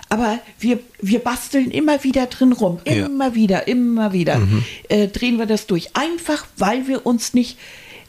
aber wir, wir basteln immer wieder drin rum, Ja. immer wieder, immer wieder. Äh, drehen wir das durch, einfach weil wir uns nicht,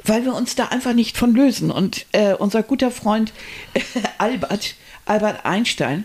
weil wir uns da einfach nicht von lösen. Und äh, unser guter Freund Albert, Albert Einstein,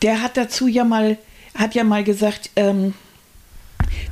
der hat dazu ja mal, hat ja mal gesagt, ähm,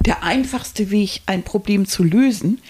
der einfachste Weg, ein Problem zu lösen,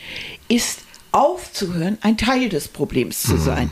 ist aufzuhören, ein Teil des Problems zu sein.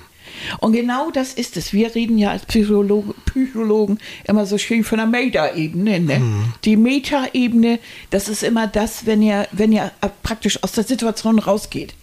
Und genau das ist es. Wir reden ja als Psychologen, Psychologen immer so schön von der Meta-Ebene. Ne? Die Meta-Ebene, das ist immer das, wenn ihr, wenn ihr praktisch aus der Situation rausgeht.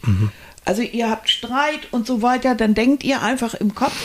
Also ihr habt Streit und so weiter, dann denkt ihr einfach im Kopf,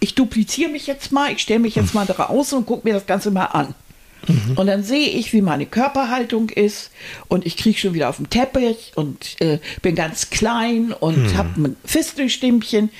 ich dupliziere mich jetzt mal, ich stelle mich jetzt mal draußen und gucke mir das Ganze mal an. Und dann sehe ich, wie meine Körperhaltung ist und ich kriege schon wieder auf den Teppich und äh, bin ganz klein und habe ein Fistelstimmchen.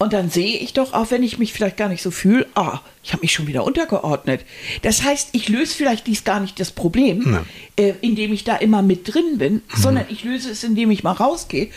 Und dann sehe ich doch, auch wenn ich mich vielleicht gar nicht so fühle, ah, ich habe mich schon wieder untergeordnet. Das heißt, ich löse vielleicht dies gar nicht das Problem, äh, indem ich da immer mit drin bin, sondern ich löse es, indem ich mal rausgehe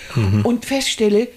und feststelle,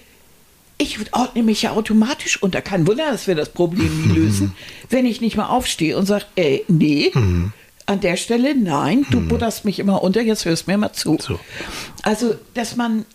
ich ordne mich ja automatisch unter. Kein Wunder, dass wir das Problem nie lösen, wenn ich nicht mal aufstehe und sage, ey, nee, an der Stelle nein, du butterst mich immer unter, jetzt hörst mir mal zu. So. Also, dass man,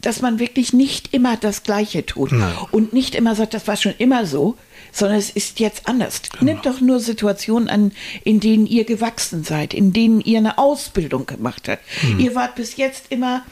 dass man wirklich nicht immer das Gleiche tut Nein. und nicht immer sagt, das war schon immer so, sondern es ist jetzt anders. Nimmt doch nur Situationen an, in denen ihr gewachsen seid, in denen ihr eine Ausbildung gemacht habt. Ihr wart bis jetzt immer,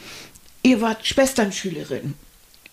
ihr wart Schwesternschülerin.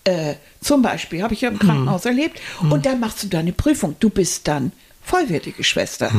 Äh, zum Beispiel, habe ich ja im Krankenhaus erlebt. Und dann machst du deine Prüfung. Du bist dann vollwertige Schwester.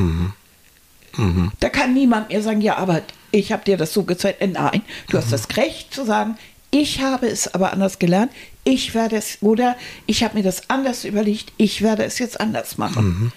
Da kann niemand mehr sagen, ja, aber ich habe dir das so gezeigt. Äh, Nein, du hast das Recht zu sagen, ich habe es aber anders gelernt. Ich werde es, oder ich habe mir das anders überlegt, ich werde es jetzt anders machen.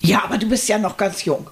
Ja, aber du bist ja noch ganz jung.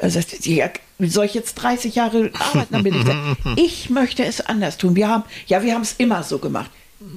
Also, ja, soll ich jetzt 30 Jahre arbeiten? Dann bin ich, da. ich möchte es anders tun. Wir haben, ja, wir haben es immer so gemacht.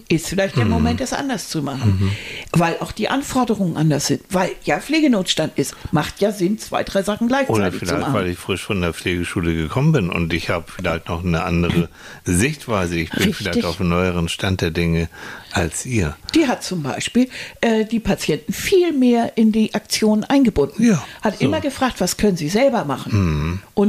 Ist vielleicht der Moment, es anders zu machen. Weil auch die Anforderungen anders sind. Weil ja Pflegenotstand ist. Macht ja Sinn, zwei, drei Sachen Oder gleichzeitig zu vielleicht, machen. weil ich frisch von der Pflegeschule gekommen bin und ich habe vielleicht noch eine andere Sichtweise. Ich bin Richtig. vielleicht auf einem neueren Stand der Dinge als ihr. Die hat zum Beispiel äh, die Patienten viel mehr in die Aktion eingebunden. Ja, hat so. immer gefragt, was können sie selber machen. Und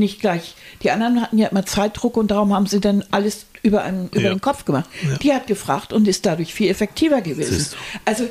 nicht gleich. Die anderen hatten ja immer Zeitdruck und darum haben sie dann alles über, einen, über Ja. den Kopf gemacht. Ja. Die hat gefragt und ist dadurch viel effektiver gewesen. Also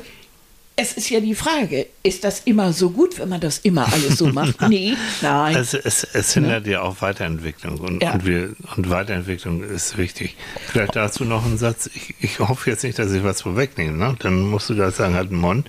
es ist ja die Frage, ist das immer so gut, wenn man das immer alles so macht? Nee, nein. Also es, es hindert ja auch Weiterentwicklung und, Ja. und, wir, und Weiterentwicklung ist wichtig. Vielleicht dazu noch einen Satz. Ich, ich hoffe jetzt nicht, dass ich was vorwegnehme. Ne? Dann musst du da sagen, halt Mon.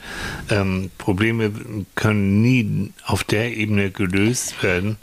Ähm, Probleme können nie auf der Ebene gelöst werden,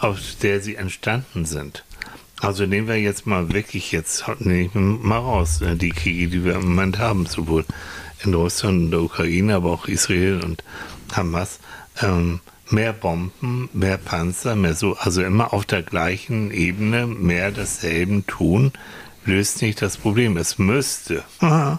auf der sie entstanden sind. Also nehmen wir jetzt mal wirklich jetzt, ich mal raus, äh, die Kriege, die wir im Moment haben, sowohl in Russland und der Ukraine, aber auch Israel und Hamas. Ähm, mehr Bomben, mehr Panzer, mehr so, also immer auf der gleichen Ebene, mehr dasselben tun, löst nicht das Problem. Es müsste,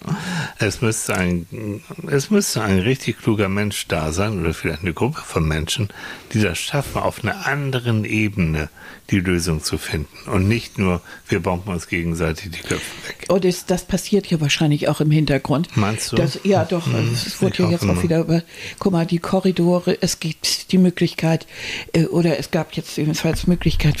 es müsste ein, es müsste ein richtig kluger Mensch da sein oder vielleicht eine Gruppe von Menschen, die das schaffen, auf einer anderen Ebene die Lösung zu finden und nicht nur, wir bomben uns gegenseitig die Köpfe weg. Und das, das passiert ja wahrscheinlich auch im Hintergrund. Meinst du? Das, ja, doch. Hm, es wurde ja jetzt auch wieder über, guck mal, die Korridore, es gibt die Möglichkeit, äh, oder es gab jetzt jedenfalls Möglichkeit,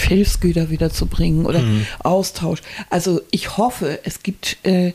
Hilfsgüter wiederzubringen oder Hm. Austausch. Also ich hoffe, es gibt, äh,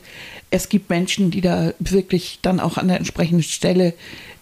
es gibt Menschen, die da wirklich dann auch an der entsprechenden Stelle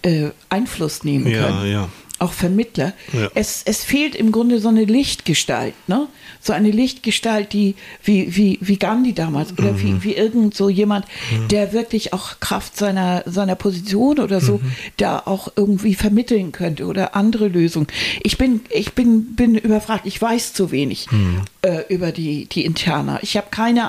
äh, Einfluss nehmen Ja, können ja. Auch Vermittler. Ja. Es, es fehlt im Grunde so eine Lichtgestalt, ne? So eine Lichtgestalt, die wie, wie, wie Gandhi damals oder Mhm. wie, wie irgend so jemand, der wirklich auch Kraft seiner, seiner Position oder so Mhm. da auch irgendwie vermitteln könnte oder andere Lösungen. Ich bin, ich bin, bin überfragt, ich weiß zu wenig Mhm. äh, über die, die Interna. Ich habe keine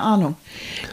Ahnung.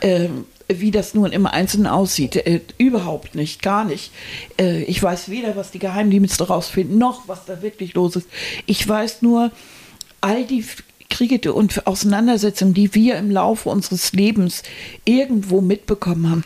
Ähm, wie das nun im Einzelnen aussieht. Äh, überhaupt nicht, gar nicht. Äh, ich weiß weder, was die Geheimdienste rausfinden, noch was da wirklich los ist. Ich weiß nur, all die Kriege und Auseinandersetzungen, die wir im Laufe unseres Lebens irgendwo mitbekommen haben,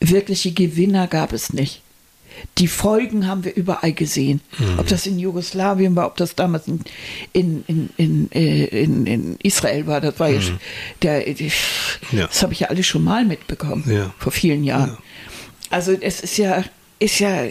wirkliche Gewinner gab es nicht. Die Folgen haben wir überall gesehen. Ob das in Jugoslawien war, ob das damals in, in, in, in, äh, in, in Israel war, das war ja, sch- der, die- Ja. das habe ich ja alles schon mal mitbekommen, Ja. vor vielen Jahren. Ja. Also es ist ja, ist ja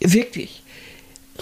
wirklich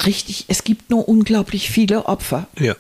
richtig, es gibt nur unglaublich viele Opfer. Ja.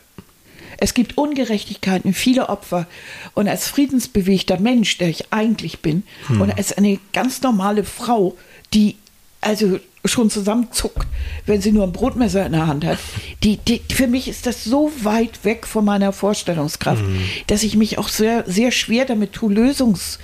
Es gibt Ungerechtigkeiten, viele Opfer. Und als friedensbewegter Mensch, der ich eigentlich bin, Hm. und als eine ganz normale Frau, die also schon zusammenzuckt, wenn sie nur ein Brotmesser in der Hand hat, die, die, für mich ist das so weit weg von meiner Vorstellungskraft, Hm. dass ich mich auch sehr, sehr schwer damit tue, Lösungs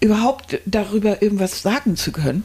überhaupt darüber irgendwas sagen zu können.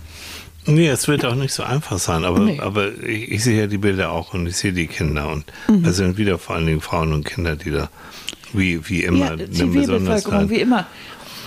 Nee, es wird auch nicht so einfach sein, aber, Nee. aber ich, ich sehe ja die Bilder auch und ich sehe die Kinder und Mhm. es sind wieder vor allen Dingen Frauen und Kinder, die da wie, wie immer Ja, eine Zivilbevölkerung, Besonderheit. wie immer.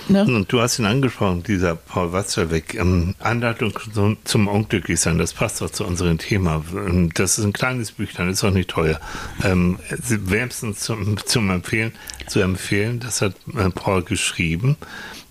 Ne? Und du hast ihn angesprochen, dieser Paul Watzlawick, ähm, Anleitung zum, zum Unglücklichsein, das passt doch zu unserem Thema. Ähm, Das ist ein kleines Büchlein, ist auch nicht teuer. Ähm, wärmstens zum, zum Empfehlen, zu empfehlen, das hat äh, Paul geschrieben.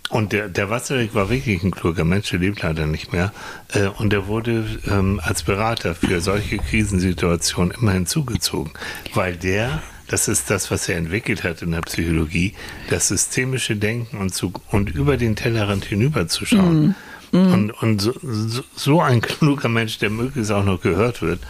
Und der, der Watzlawick war wirklich ein kluger Mensch, der lebt leider nicht mehr. Äh, und er wurde ähm, als Berater für solche Krisensituationen immer hinzugezogen, weil der das ist das, was er entwickelt hat in der Psychologie, das systemische Denken und, zu, und über den Tellerrand hinüberzuschauen. Und, und so, so, so ein kluger Mensch, der möglichst auch noch gehört wird,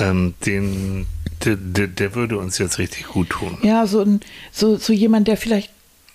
ähm, den, der, der, der würde uns jetzt richtig gut tun. Ja, so, ein, so, so jemand, der vielleicht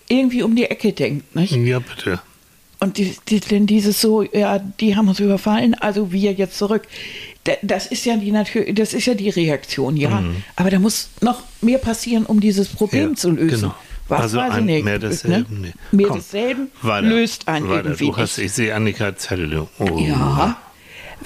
irgendwie um die Ecke denkt, nicht? Ja, bitte. Und die, die, denn dieses so, ja, die haben uns überfallen, also wir jetzt zurück. Da- Das ist ja die Natur, das ist ja die Reaktion, ja. Aber da muss noch mehr passieren, um dieses Problem Mhm. Ja, zu lösen. genau. Was also weiß ich ein, nicht, mehr ne? desselben. Nee. Mehr Komm, desselben weiter, löst einen weiter. irgendwie Du hast, ich sehe Annika Zelle. Oh. Ja.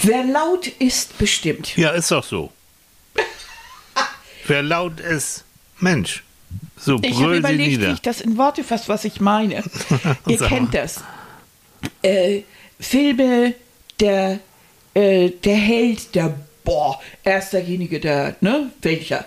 Wer laut ist, bestimmt. Ja, ist doch so. Wer laut ist, Mensch. So Ich habe überlegt, wie ich das in Worte fasse, was ich meine. Ihr kennt das. Äh, Filme, der, äh, der Held, der, boah, er ist derjenige, der, ne, welcher.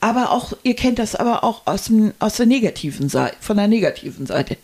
Aber auch, ihr kennt das aber auch aus, dem, aus der negativen Seite, von der negativen Seite.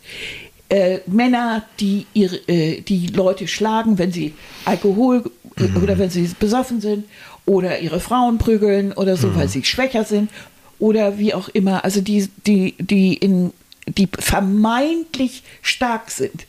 äh, Männer, die ihre, äh, die Leute schlagen, wenn sie Alkohol äh, Mhm. oder wenn sie besoffen sind oder ihre Frauen prügeln oder so, Mhm. weil sie schwächer sind oder wie auch immer. Also die, die, die in die vermeintlich stark sind.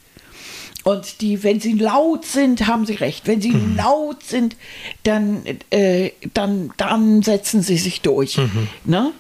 Und die, wenn sie laut sind, haben sie recht. Wenn sie Mhm. laut sind, dann, äh, dann, dann setzen sie sich durch. Mhm. Ne?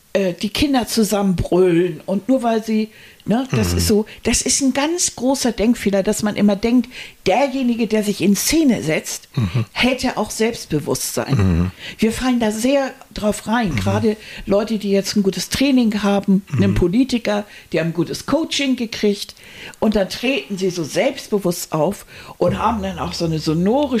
Äh, die Kinder zusammen brüllen und nur weil sie, ne, das ist so, das ist ein ganz großer Denkfehler, dass man immer denkt, derjenige, der sich in Szene setzt, hätte auch Selbstbewusstsein. Wir fallen da sehr drauf rein, gerade Leute, die jetzt ein gutes Training haben, einen Politiker, die haben ein gutes Coaching gekriegt und dann treten sie so selbstbewusst auf und haben dann auch so eine sonore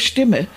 Stimme.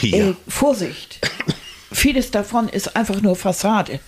Ja. Äh, Vorsicht! Vieles davon ist einfach nur Fassade.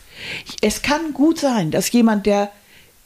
Es kann gut sein, dass jemand, der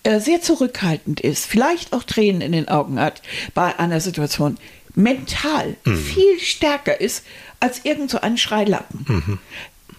äh, sehr zurückhaltend ist, vielleicht auch Tränen in den Augen hat bei einer Situation, mental viel stärker ist als irgend so ein Schreilappen.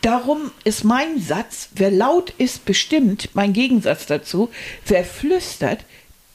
Darum ist mein Satz, wer laut ist, bestimmt, mein Gegensatz dazu, wer flüstert,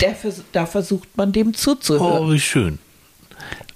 der da versucht man dem zuzuhören. Oh, wie schön.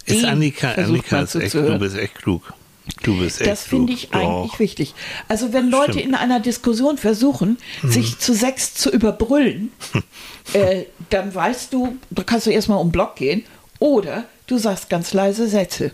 Ist Annika, Annika ist echt, du bist echt klug. Du bist echt Das finde ich eigentlich wichtig. Also wenn Leute Stimmt. in einer Diskussion versuchen, sich zu sechs zu überbrüllen, äh, dann weißt du, da kannst du erstmal um den Block gehen oder du sagst ganz leise Sätze,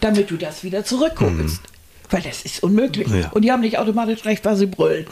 damit du das wieder zurückholst. Weil das ist unmöglich. Ja. Und die haben nicht automatisch recht, weil sie brüllen.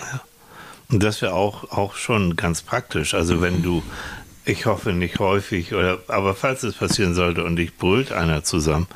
Und das wäre auch, auch schon ganz praktisch. Also wenn du, ich hoffe nicht häufig, oder aber falls es passieren sollte und dich brüllt einer zusammen,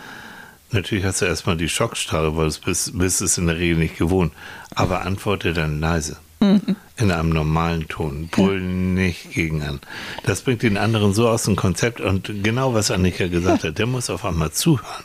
natürlich hast du erstmal die Schockstarre, weil du bist, bist es in der Regel nicht gewohnt. Aber antworte dann leise. In einem normalen Ton. Brüll nicht gegen an. Das bringt den anderen so aus dem Konzept und genau was Annika gesagt hat, der muss auf einmal zuhören.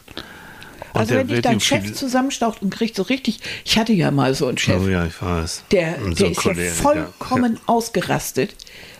Und Also der wenn dich wird dein Chef zusammenstaucht und kriegt so richtig, ich hatte ja mal so einen Chef, Oh ja, ich weiß. Der, so der ist ja Choleriker. vollkommen ausgerastet.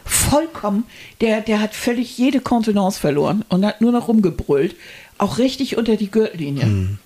Vollkommen. Der, der hat völlig jede Kontenance verloren und hat nur noch rumgebrüllt. Auch richtig unter die Gürtellinie. Mhm.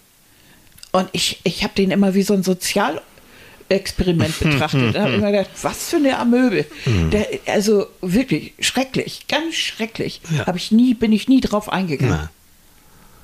Und ich, ich habe den immer wie so ein Sozialexperiment betrachtet. Da habe ich immer gedacht, was für eine Amöbe. Mhm. Der, also wirklich schrecklich, ganz schrecklich. Ja. Hab ich nie, bin ich nie drauf eingegangen.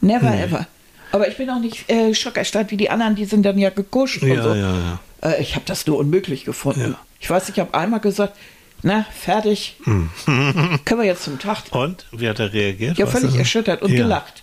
Nein. Never ever. Aber ich bin auch nicht äh, schockerstadt wie die anderen, die sind dann ja gekuscht und Ja, so. ja. Äh, ich habe das nur unmöglich gefunden. Ich weiß, ich habe einmal gesagt, na, fertig. Hm. Können wir jetzt zum Tag. Und wie hat er reagiert? Ja, völlig er? erschüttert und gelacht.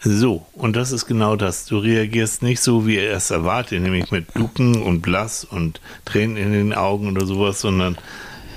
So, und das ist genau das. Du reagierst nicht so, wie er es erwartet, nämlich mit Ducken und Blass und Tränen in den Augen oder sowas, sondern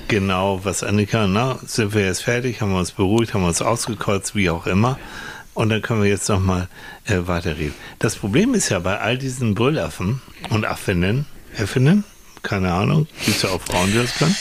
genau, was Annika, na, sind wir jetzt fertig, haben wir uns beruhigt, haben wir uns ausgekotzt, wie auch immer. Und dann können wir jetzt nochmal äh, weiterreden. Das Problem ist ja bei all diesen Brüllaffen und Affinnen, Affinnen, keine Ahnung, gibt es ja auch Frauen, die das können.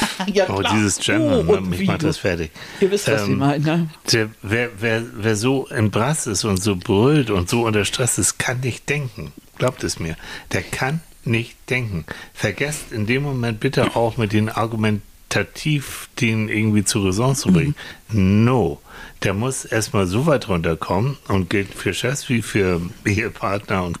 Ja, oh, klar. dieses Gender, Oh, mich macht das fertig. Ihr wisst, was ich Ähm, meine, ne? der, wer, wer, wer so im Brass ist und so brüllt und so unter Stress ist, kann nicht denken. Glaubt es mir. Der kann nicht denken. Vergesst in dem Moment bitte auch mit den argumentativ den irgendwie zur Raison zu bringen. No. Der muss erstmal so weit runterkommen und gilt für Chefs wie für Ehepartner und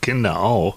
Kinder auch,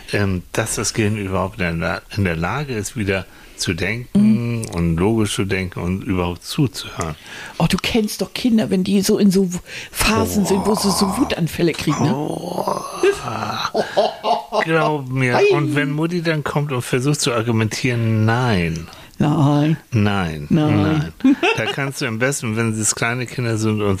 ähm, dass das Gehirn überhaupt in der, Lage ist, wieder zu denken und logisch zu denken und überhaupt zuzuhören. Oh, du kennst doch Kinder, wenn die so in so Phasen sind, wo sie so Wutanfälle kriegen. Ne? Oh. Glaub mir. Und wenn Mutti dann kommt und versucht zu argumentieren, nein. Nein. Nein, Nein. nein. Da kannst du am besten, wenn es kleine Kinder sind und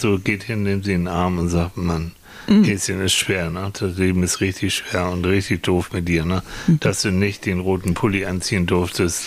so, geht hin, nimmt sie in den Arm und sagt, Mann, Mhm. Häschen ist schwer, ne? Das Leben ist richtig schwer und richtig doof mit dir, ne? Mhm. Dass du nicht den roten Pulli anziehen durftest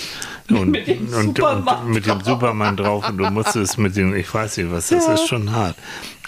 und Mit dem und, Superman und mit dem Superman drauf und du musstest mit dem, ich weiß nicht was, das Ja. ist schon hart.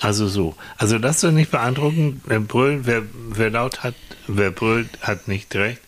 Also so. Also das doch nicht beeindruckend. Wer brüllt, wer, wer laut hat, wer brüllt, hat nicht recht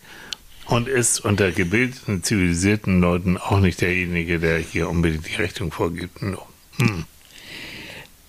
und ist unter gebildeten, zivilisierten Leuten auch nicht derjenige, der hier unbedingt die Richtung vorgibt. No. Hm.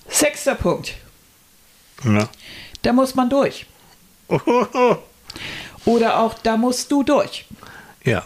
Sechster Punkt. Ja. Da muss man durch. Oder auch, da musst du durch. ja.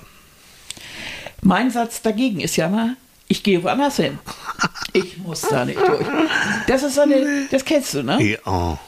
Mein Satz dagegen ist ja mal, ich gehe woanders hin. Ich muss da nicht durch. Das ist so eine, das kennst du, ne? Ja.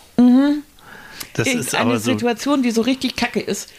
Das ist aber so. Hm. Situation, die so richtig kacke ist,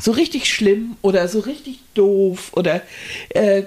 so richtig schlimm oder so richtig doof oder äh,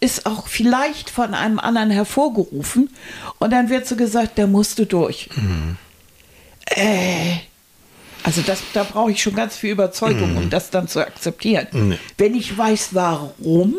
ist auch vielleicht von einem anderen hervorgerufen und dann wird so gesagt, da musst du durch. Äh, also das, da brauche ich schon ganz viel Überzeugung, um das dann zu akzeptieren. Nee. Wenn ich weiß, warum,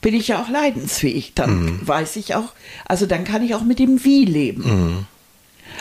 bin ich ja auch leidensfähig. Dann weiß ich auch, also dann kann ich auch mit dem Wie leben.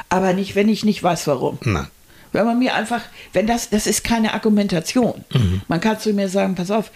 Aber nicht, wenn ich nicht weiß, warum. Nein. Wenn man mir einfach, wenn das, das ist keine Argumentation. Man kann zu mir sagen, pass auf,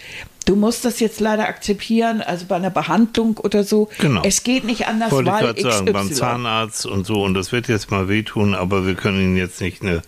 du musst das jetzt leider akzeptieren, also bei einer Behandlung oder so. Genau. Es geht nicht anders, Wollte ich weil gerade sagen, beim. Zahnarzt und so, und das wird jetzt mal wehtun, aber wir können Ihnen jetzt nicht eine,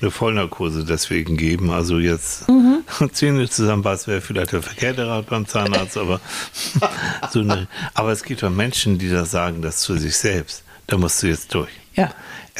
eine Vollnarkose deswegen geben. Also jetzt Mhm. Zähne zusammenbeißen wäre vielleicht der verkehrte Rat beim Zahnarzt, aber so eine, aber es gibt doch Menschen, die das sagen, das zu sich selbst. Da musst du jetzt durch. Ja.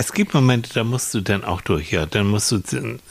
Es gibt Momente, da musst du dann auch durch, ja. Dann musst du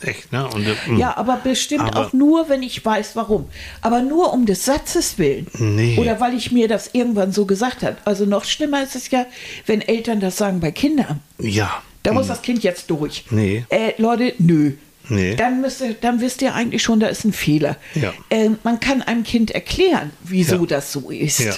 echt, ne? Und, mm. Ja, aber bestimmt Aber- auch nur, wenn ich weiß, warum. Aber nur um des Satzes willen. Nee. Oder weil ich mir das irgendwann so gesagt habe. Also noch schlimmer ist es ja, wenn Eltern das sagen bei Kindern. ja. Da muss das Kind jetzt durch. Nee. Äh, Leute, nö. Nee. Dann, müsst ihr, dann wisst ihr eigentlich schon, da ist ein Fehler. Ja. Ähm, man kann einem Kind erklären, wieso Ja. das so ist. Ja.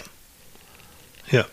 Ja.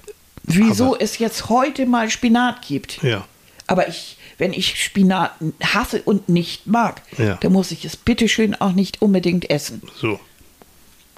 Wieso Aber- es jetzt heute mal Spinat gibt. Ja. Aber ich, wenn ich Spinat hasse und nicht mag, Ja. dann muss ich es bitteschön auch nicht unbedingt essen. So.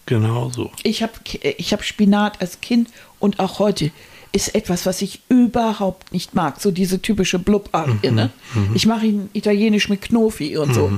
Genau so. Ich habe ich hab Spinat als Kind und auch heute ist etwas, was ich überhaupt nicht mag. So diese typische Blubart. Mhm, Ne? Ich mache ihn italienisch mit Knofi und so.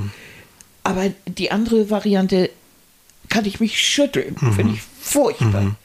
Aber die andere Variante kann ich mich schütteln. Finde ich furchtbar.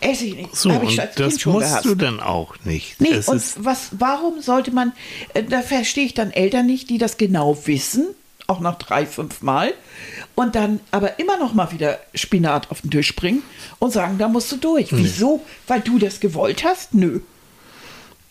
Esse ich nicht. So, ich und das musst gehasst. du dann auch nicht. Nee, es und was, warum sollte man, äh, da verstehe ich dann Eltern nicht, die das genau wissen, auch nach drei, fünf Mal, und dann aber immer noch mal wieder Spinat auf den Tisch bringen und sagen, da musst du durch. Wieso? Weil du das gewollt hast? Nö.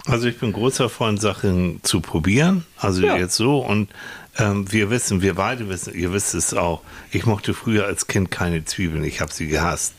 also ich bin großer Freund, Sachen zu probieren. Also Ja. jetzt so. Und ähm, wir wissen, wir beide wissen, ihr wisst es auch. Ich mochte früher als Kind keine Zwiebeln. Ich habe sie gehasst.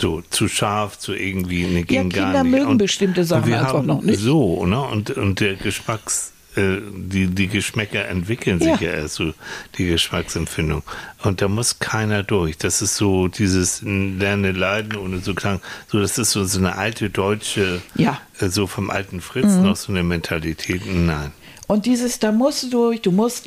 So zu scharf, zu irgendwie, ne, ging Kinder gar nicht. mögen bestimmte Sachen wir einfach haben noch nicht. So, ne? Und, und der Geschmacks, äh, die, die Geschmäcker entwickeln sich Ja. ja erst so, die Geschmacksempfindung. Und da muss keiner durch. Das ist so dieses Lerne leiden ohne so klang. So, das ist so, so eine alte deutsche, Ja. äh, so vom alten Fritz noch so eine Mentalität. Nein. Und dieses, da musst du durch, du musst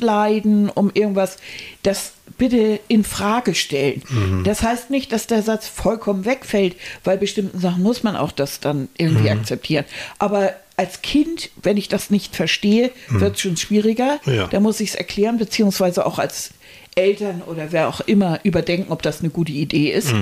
leiden, um irgendwas, das bitte in Frage stellen. Das heißt nicht, dass der Satz vollkommen wegfällt, weil bestimmten Sachen muss man auch das dann irgendwie akzeptieren. Aber als Kind, wenn ich das nicht verstehe, wird es schon schwieriger. Ja. Da muss ich es erklären, beziehungsweise auch als Eltern oder wer auch immer überdenken, ob das eine gute Idee ist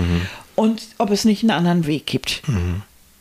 und ob es nicht einen anderen Weg gibt.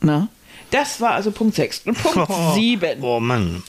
Na? Das war also Punkt 6. Und Punkt 7. Oh Mann.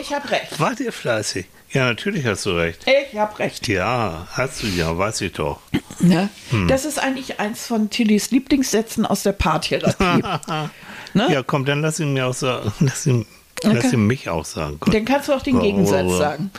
Ich habe recht. Wart ihr fleißig? Ja, natürlich hast du recht. Ich habe recht. Ja, hast du ja, weiß ich doch. Ne? Das ist eigentlich eins von Tillys Lieblingssätzen aus der Paartherapie. ne? Ja, komm, dann lass ihn mir auch sagen. Lass ihn, lass Okay. ihn mich auch sagen. Komm. Dann kannst du auch den Gegensatz sagen.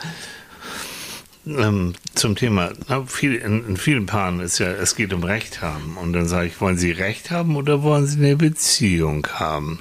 Ähm, zum Thema, na, viel, in, in vielen Paaren ist ja, es geht um Recht haben. Und dann sage ich, wollen Sie Recht haben oder wollen Sie eine Beziehung haben?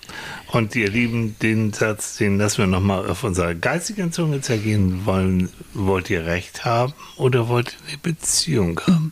Und ihr Lieben, den Satz, den lassen wir nochmal auf unserer geistigen Zunge zergehen. Wollen, wollt ihr Recht haben oder wollt ihr eine Beziehung haben?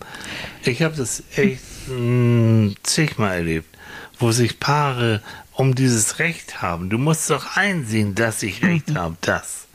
Ich habe das echt mh, zigmal erlebt, wo sich Paare um dieses Recht haben. Du musst doch einsehen, dass ich Recht habe, das.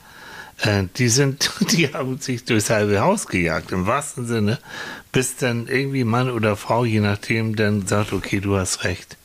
Äh, die sind, die haben sich durchs halbe Haus gejagt, im wahrsten Sinne, bis dann irgendwie Mann oder Frau, je nachdem, dann sagt, okay, du hast recht.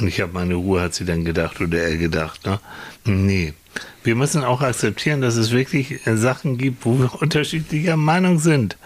Und ich habe meine Ruhe, hat sie dann gedacht oder er gedacht. Ne? Nee. Wir müssen auch akzeptieren, dass es wirklich äh, Sachen gibt, wo wir unterschiedlicher Meinung sind.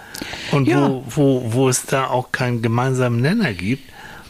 Und Ja. wo, wo, wo es da auch keinen gemeinsamen Nenner gibt.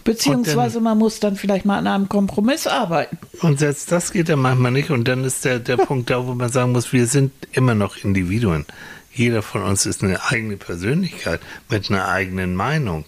Beziehungsweise man muss dann vielleicht mal an einem Kompromiss arbeiten. Und selbst das geht dann manchmal nicht. Und dann ist der, der Punkt da, wo man sagen muss, wir sind immer noch Individuen. Jeder von uns ist eine eigene Persönlichkeit mit einer eigenen Meinung.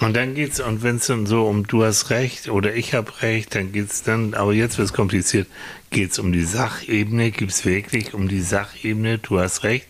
Und dann geht's, und wenn es dann so um du hast recht oder ich habe recht, dann geht's dann, aber jetzt wird's kompliziert, geht's um die Sachebene, gibt's wirklich um die Sachebene, du hast recht,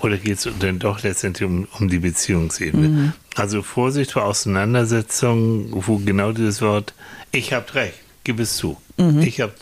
oder geht's dann doch letztendlich um, um die Beziehungsebene? Also Vorsicht vor Auseinandersetzungen, wo genau dieses Wort, ich hab recht, gib es zu. Ich hab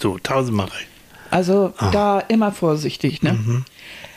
so tausendmal recht. Also Ah. da immer vorsichtig. Ne? Mhm.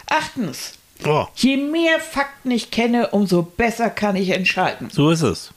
Achtens, Oh, je mehr Fakten ich kenne, umso besser kann ich entscheiden. so ist es.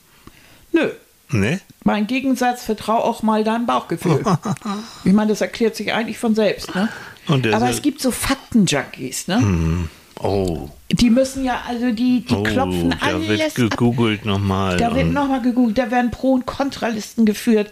Nö. Ne? Mein Gegensatz, vertrau auch mal deinem Bauchgefühl. ich meine, das erklärt sich eigentlich von selbst. Ne? Aber es gibt so Faktenjunkies, ne? Oh, Die müssen ja, also die, die oh klopfen da alles wird ab. gegoogelt nochmal. Da wird nochmal gegoogelt, da werden Pro- und Kontralisten geführt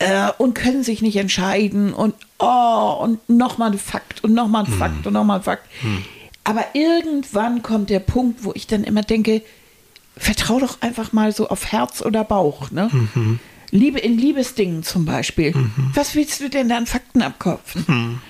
äh, und können sich nicht entscheiden und oh, und nochmal ein Fakt und nochmal ein Fakt und nochmal ein Fakt. Aber irgendwann kommt der Punkt, wo ich dann immer denke, vertrau doch einfach mal so auf Herz oder Bauch. Ne? Liebe in Liebesdingen zum Beispiel. Was willst du denn da an Fakten abkopfen?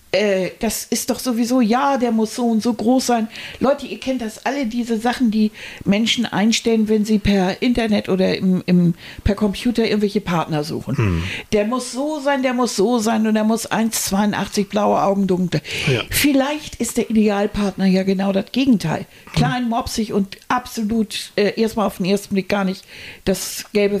Äh, das ist doch sowieso, ja, der muss so und so groß sein. Leute, ihr kennt das alle, diese Sachen, die Menschen einstellen, wenn sie per Internet oder im, im, per Computer irgendwelche Partner suchen. Der muss so sein, der muss so sein und der muss 1,82 blaue Augen dunkel. Ja. Vielleicht ist der Idealpartner ja genau das Gegenteil. Klein, mopsig und absolut äh, erstmal auf den ersten Blick gar nicht das Gelbe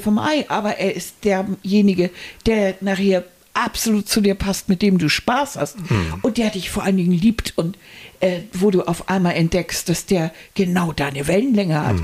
vom Ei, aber er ist derjenige, der nachher absolut zu dir passt, mit dem du Spaß hast und der dich vor allen Dingen liebt und äh, wo du auf einmal entdeckst, dass der genau deine Wellenlänge hat.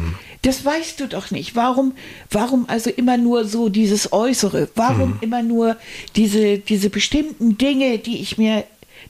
Das weißt du doch nicht. Warum, warum also immer nur so dieses Äußere? Warum immer nur diese, diese bestimmten Dinge, die ich mir,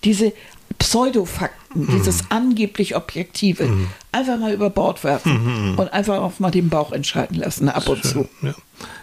diese Pseudofakten, dieses angeblich Objektive, einfach mal über Bord werfen und einfach auch mal den Bauch entscheiden lassen, ab und zu. Ja.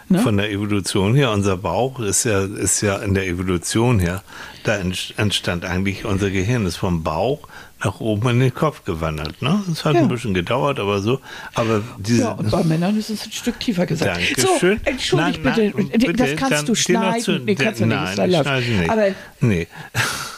Ne? Von der Evolution her, unser Bauch ist ja, ist ja in der Evolution her, da ent- entstand eigentlich unser Gehirn, ist vom Bauch nach oben in den Kopf gewandert. Ne? Das hat Ja. ein bisschen gedauert, aber so. Aber diese, Ja, und bei Männern ist es ein Stück tiefer gesagt. Dankeschön. So, entschuldigt Nein, bitte, nein, das bitte, kannst dann du schneiden. zu- nee, kannst du nicht, nein, ist da ich laut. schneide nicht. Aber nee.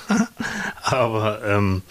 Aber ähm,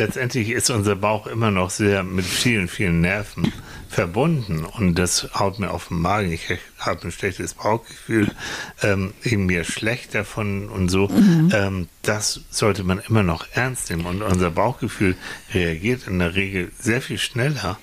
letztendlich ist unser Bauch immer noch sehr mit vielen, vielen Nerven verbunden und das haut mir auf den Magen. Ich habe ein schlechtes Bauchgefühl, ähm, eben mir schlecht davon und so. Mhm. Ähm, das sollte man immer noch ernst nehmen und unser Bauchgefühl reagiert in der Regel sehr viel schneller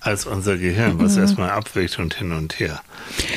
als unser Gehirn, was erstmal abwägt und hin und her.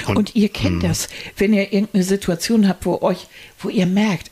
Mhm. Und, ihr kennt das, wenn ihr irgendeine Situation habt, wo euch, wo ihr merkt,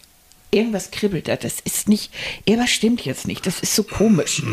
irgendwas kribbelt da, das ist nicht, irgendwas stimmt jetzt nicht, das ist so komisch.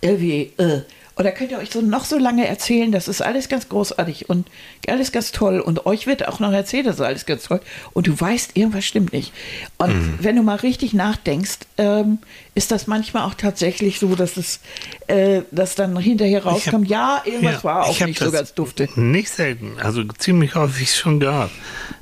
Irgendwie, äh. Oder könnt ihr euch so noch so lange erzählen, das ist alles ganz großartig und alles ganz toll und euch wird auch noch erzählt, das ist alles ganz toll und du weißt, irgendwas stimmt nicht. Und wenn du mal richtig nachdenkst, ähm, ist das manchmal auch tatsächlich so, dass es, äh, dass dann hinterher Ich hab- rauskommt, ja, irgendwas Ja, war auch nicht so ganz dufte. Nicht selten, also ziemlich häufig schon gehabt.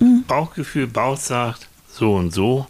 Mhm. Bauchgefühl, Bauch sagt so und so,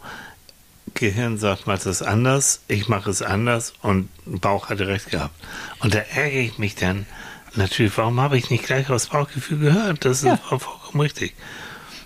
Gehirn sagt, mach das anders, ich mache es anders und Bauch hatte recht gehabt. Und da ärgere ich mich dann natürlich, warum habe ich nicht gleich aufs Bauchgefühl gehört? Das ist Ja. war vollkommen richtig.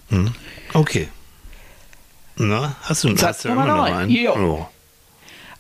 Hm? Okay. Na, hast du, Satz hast du immer noch einen? Jo. Oh.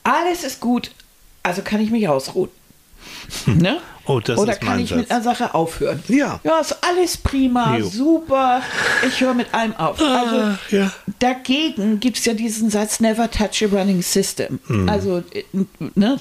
Alles ist gut, also kann ich mich ausruhen. Ne? Oh, das Oder ist kann ich Satz. mit einer Sache aufhören? Ja. Ja, ist alles prima, Jo. super. Ich höre mit allem auf. Also Ach, ja. dagegen gibt es ja diesen Satz Never touch a running system. Hm. Also äh, ne?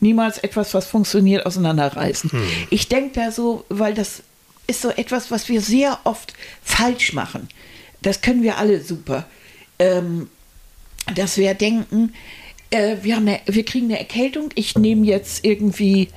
niemals etwas, was funktioniert, auseinanderreißen. Hm. Ich denke da so, weil das ist so etwas, was wir sehr oft falsch machen. Das können wir alle super. Ähm, dass wir denken, äh, wir, haben eine, wir kriegen eine Erkältung, ich nehme jetzt irgendwie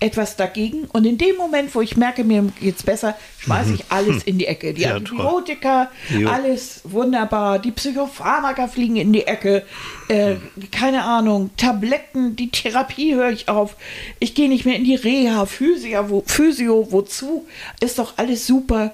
etwas dagegen und in dem Moment, wo ich merke, mir geht's besser, schmeiße ich alles in die Ecke. Die Ja, Antibiotika, Jo. alles wunderbar, die Psychopharmaka fliegen in die Ecke, äh, keine Ahnung, Tabletten, die Therapie höre ich auf, ich gehe nicht mehr in die Reha, Physio, wo, Physio, wozu, ist doch alles super.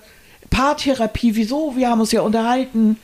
Paartherapie, wieso? Wir haben uns ja unterhalten.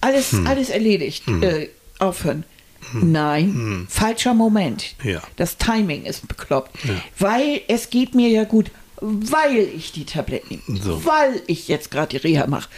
Alles, alles erledigt. Äh, aufhören. Nein, falscher Moment. Ja. Das Timing ist bekloppt. Weil es geht mir ja gut, weil ich die Tabletten nehme. So. Weil ich jetzt gerade die Reha mache.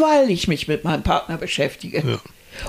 Weil ich mich mit meinem Partner beschäftige. Ja.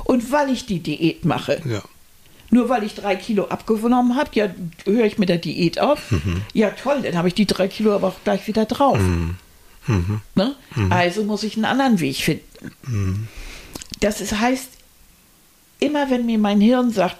Und weil ich die Diät mache. Ja. Nur weil ich drei Kilo abgenommen habe, ja, höre ich mit der Diät auf. Ja, toll, dann habe ich die drei Kilo aber auch gleich wieder drauf. Ne? Also muss ich einen anderen Weg finden. Das ist, heißt, immer wenn mir mein Hirn sagt,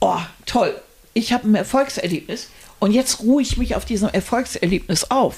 oh, toll, ich habe ein Erfolgserlebnis und jetzt ruhe ich mich auf diesem Erfolgserlebnis auf,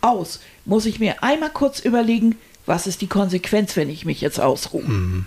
aus, muss ich mir einmal kurz überlegen, was ist die Konsequenz, wenn ich mich jetzt ausruhe.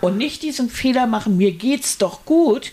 Und nicht diesen Fehler machen, mir geht's doch gut,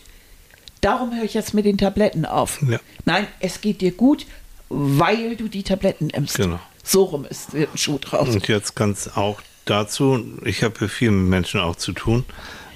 darum höre ich jetzt mit den Tabletten auf. Ja. Nein, es geht dir gut, weil du die Tabletten nimmst. Genau. So rum ist ein Schuh draus. Und jetzt ganz auch dazu, ich habe ja viel mit Menschen auch zu tun,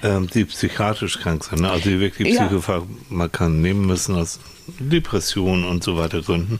ähm, die psychiatrisch krank sind, ne? also die wirklich Ja. Psychopharmaka nehmen müssen aus Depressionen und so weiter Gründen.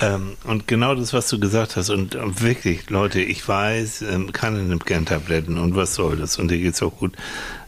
Ähm, und genau das, was du gesagt hast, und äh, wirklich, Leute, ich weiß, ähm, keiner nimmt gern Tabletten und was soll das? Und dir geht's auch gut.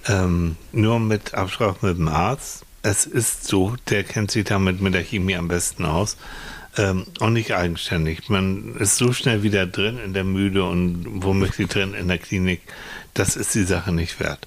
Ähm, nur mit Absprache mit dem Arzt. Es ist so, der kennt sich damit mit der Chemie am besten aus. Ähm, und nicht eigenständig. Man ist so schnell wieder drin in der Müde und womöglich drin in der Klinik. Das ist die Sache nicht wert.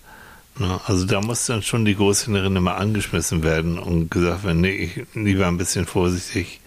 Ne? Also da muss dann schon die Großhänderin immer angeschmissen werden und gesagt werden, nee, ich lieber ein bisschen vorsichtig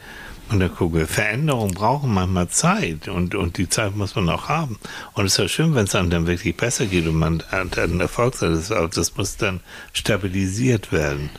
und dann gucke. Veränderungen brauchen manchmal Zeit und, und die Zeit muss man auch haben. Und es ist ja schön, wenn es einem dann wirklich besser geht und man hat einen Erfolg hat. Das, aber das muss dann stabilisiert werden.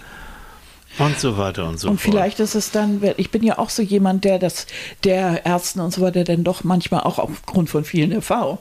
Und so weiter und so Und fort. vielleicht ist es dann, ich bin ja auch so jemand, der das, der Ärzten und so weiter dann doch manchmal auch aufgrund von vielen Erfahrungen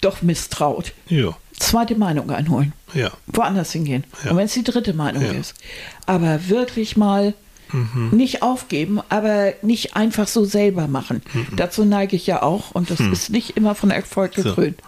doch misstraut. Ja, Zweite Meinung einholen. ja. Woanders hingehen. Ja. Und wenn es die dritte Meinung Ja. Mhm. ist. Aber wirklich mal nicht aufgeben, aber nicht einfach so selber machen. Dazu neige ich ja auch und das ist nicht immer von Erfolg Mhm. So. gekrönt.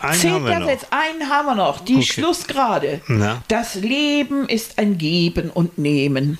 Wir Zehnter. Satz, einen haben wir noch, die Okay. Schlussgrade. Na? Das Leben ist ein Geben und Nehmen.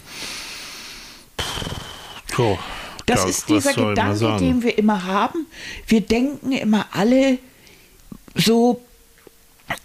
So, Das ja, ist dieser Gedanke, den wir immer haben. Wir denken immer alle so,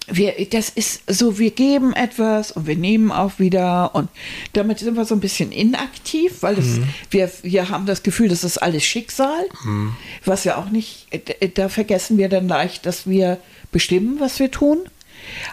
wir, das ist so, wir geben etwas und wir nehmen auch wieder und damit sind wir so ein bisschen inaktiv, weil das, Mhm. wir, wir haben das Gefühl, das ist alles Schicksal, Mhm. was ja auch nicht, äh, da vergessen wir dann leicht, dass wir bestimmen, was wir tun.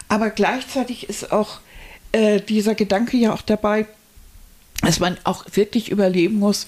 Aber gleichzeitig ist auch äh, dieser Gedanke ja auch dabei, dass man auch wirklich überleben muss,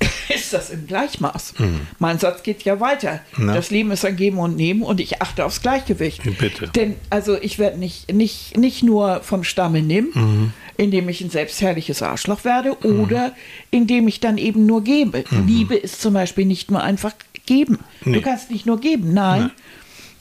ist das im Gleichmaß? Mein Satz geht ja weiter. Mhm. Na? Das Leben ist ein Geben und Nehmen und ich achte aufs Gleichgewicht. Bitte. Denn also ich werde nicht, nicht, nicht nur vom Stamme nehmen, Mhm. indem ich ein selbstherrliches Arschloch werde oder indem ich dann eben nur gebe. Liebe ist zum Beispiel nicht nur einfach geben. Mhm. Nee. Du kannst nicht nur geben, nein.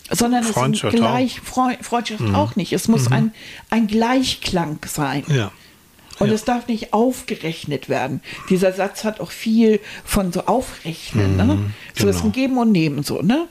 Sondern es ist ein Freundschaft Gleich, Freu- Freundschaft auch nicht. Es muss ein, ein Gleichklang sein. Mhm. Ja. Und Ja. es darf nicht aufgerechnet werden. Dieser Satz hat auch viel von so Aufrechnen. ne? So ist genau. ein Geben und Nehmen so, ne?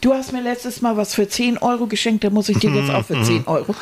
Du hast mir letztes Mal was für 10 Euro geschenkt, da muss ich dir jetzt auch für 10 Euro.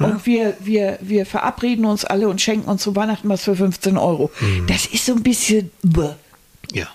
Und wir, wir, wir verabreden uns alle und schenken uns zu Weihnachten was für 15 Euro. Das ist so ein bisschen. bäh. Ja.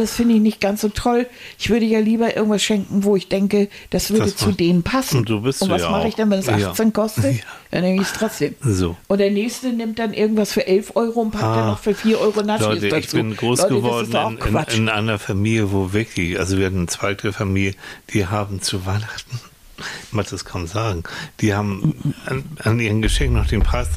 Das finde ich nicht ganz so toll. Ich würde ja lieber irgendwas schenken, wo ich denke, das würde Das zu denen passen. Und du bist und was ja mache ich dann, wenn es Ja. 18 kostet? Ja. Dann nehme ich es trotzdem. So. Und der nächste nimmt dann irgendwas für 11 Euro und packt dann Ah. noch für 4 Euro Nachos Leute, dazu. ich bin groß Leute, geworden in, in, in einer Familie, wo wirklich, also wir hatten eine zweite Familie, die haben zu Weihnachten, ich mag das kaum sagen, die haben an, an ihren Geschenken noch den Preis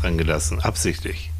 dran gelassen, absichtlich.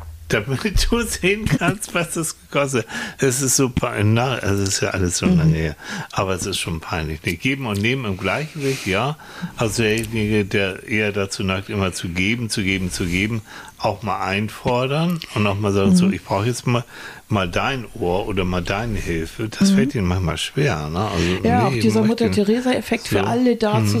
Damit du sehen kannst, was das gekostet hat. Es ist so peinlich, also es ist ja alles so Mhm. lange her, aber es ist schon peinlich. Die geben und nehmen im Gleichgewicht, ja. Also derjenige, der eher dazu neigt, immer zu geben, zu geben, zu geben, auch mal einfordern und auch mal sagen, Mhm. so, ich brauche jetzt mal, mal dein Ohr oder mal deine Hilfe. Das fällt ihnen manchmal schwer. Ne? Also, Mhm. Ja, nee, auch dieser Mutter-Theresa-Effekt So. Mhm. für alle da zu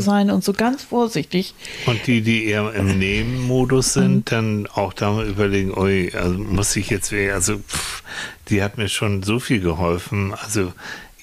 sein und so ganz vorsichtig. Und die, die eher im Nehmen-Modus Mhm. sind, dann auch da mal überlegen, ui, also muss ich jetzt, also pff, die hat mir schon so viel geholfen, also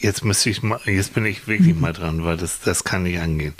jetzt müsste ich mal, jetzt bin ich wirklich mal dran, weil das, das kann nicht angehen.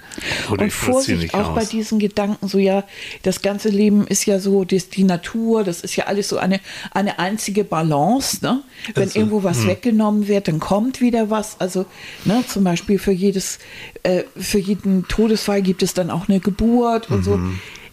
Oder Mhm. und ich Vorsicht nicht auch bei aus. diesen Gedanken, so ja, das ganze Leben ist ja so, das, die Natur, das ist ja alles so eine, eine einzige Balance. Ne? Wenn Also, irgendwo was weggenommen wird, dann kommt wieder was. Also ne, zum Beispiel für jedes, äh, für jeden Todesfall gibt es dann auch eine Geburt und so.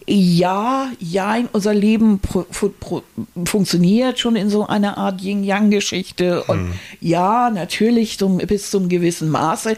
Mhm. Ja, ja, unser Leben pro, pro, funktioniert schon in so einer Art Yin-Yang-Geschichte. Und Mhm. ja, natürlich zum, bis zum gewissen Maße.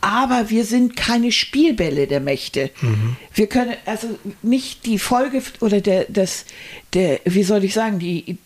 Aber wir sind keine Spielbälle der Mächte. Mhm. Wir können also nicht die Folge oder der, das, der, wie soll ich sagen, die,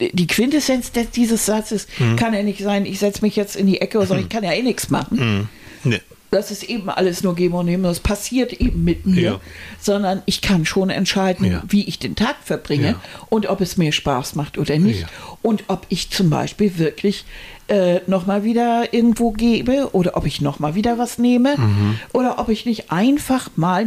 die Quintessenz dieses Satzes Mhm. kann ja nicht sein, ich setze mich jetzt in die Ecke und sage, ich kann ja eh nichts machen. Hm, nee. Das ist eben alles nur geben und nehmen. Das passiert eben mit mir, Ja. sondern ich kann schon entscheiden, Ja. wie ich den Tag verbringe Ja. und ob es mir Spaß macht oder nicht. Und ob ich zum Beispiel wirklich äh, nochmal wieder irgendwo gebe oder ob ich nochmal wieder was nehme Mhm. oder ob ich nicht einfach mal,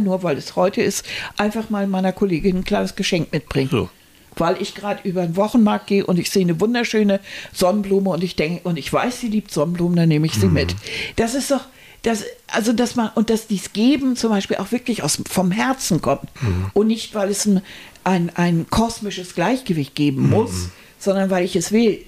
nur weil es heute ist, einfach mal meiner Kollegin ein kleines Geschenk mitbringe. So, weil ich gerade über den Wochenmarkt gehe und ich sehe eine wunderschöne Sonnenblume und ich denke, und ich weiß, sie liebt Sonnenblumen, dann nehme ich sie mit. Das ist doch, das, also dass man, und dass dies Geben zum Beispiel auch wirklich aus, vom Herzen kommt und nicht, weil es ein, ein, ein kosmisches Gleichgewicht geben muss, sondern weil ich es will.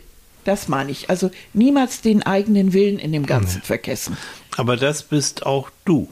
Das meine ich. Also niemals den eigenen Willen in dem Ganzen vergessen. Aber das bist auch du.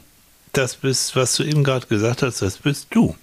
Das bist, was du eben gerade gesagt hast, das bist du.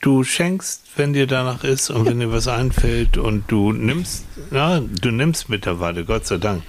Du schenkst, wenn dir danach ist und wenn dir was einfällt und du nimmst, na, du nimmst mittlerweile, Gott sei Dank,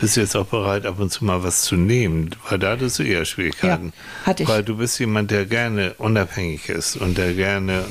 bist jetzt auch bereit, ab und zu mal was zu nehmen, weil da hattest du eher Schwierigkeiten. Ja, hatte ich. Weil du bist jemand, der gerne unabhängig ist und der gerne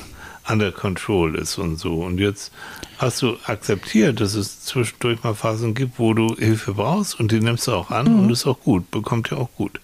under control ist und so. Und jetzt hast du akzeptiert, dass es zwischendurch mal Phasen gibt, wo du Hilfe brauchst und die nimmst du auch an Mhm. und ist auch gut, bekommt ja auch gut.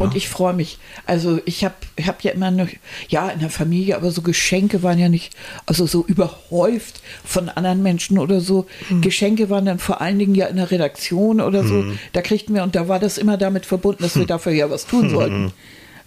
Und ich freue mich. Also ich habe ich hab ja immer eine, ja, in der Familie, aber so Geschenke waren ja nicht, also so überhäuft von anderen Menschen oder so. Hm. Geschenke waren dann vor allen Dingen ja in der Redaktion oder so. Da kriegten wir, und da war das immer damit verbunden, dass wir dafür ja was tun sollten.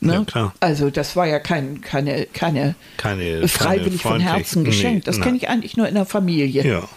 Ne? Hm. Ja. Also das war ja kein, keine, keine, Keine- freiwillig keine von Herzen geschenkt. nee, das kenne ich eigentlich nur in der Familie. Ja.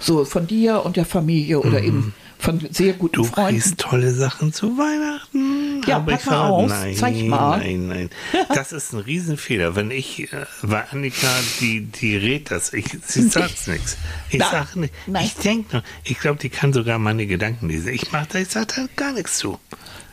So von dir und der Familie oder eben von sehr guten Du Freunden. kriegst tolle Sachen zu Weihnachten. Ja, aber pack ich mal aus, Nein, zeig mal. nein, nein. Das ist ein Riesenfehler. Wenn ich, äh, weil Annika, die, die rät das. Ich, sie sagt nichts. Ich Nein. sag nicht. Nein. Ich denke nur, ich glaube, die kann sogar meine Gedanken lesen. Ich mach da, ich sag da gar nichts zu.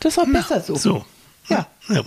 Das ist auch besser so. So. Ja. ja.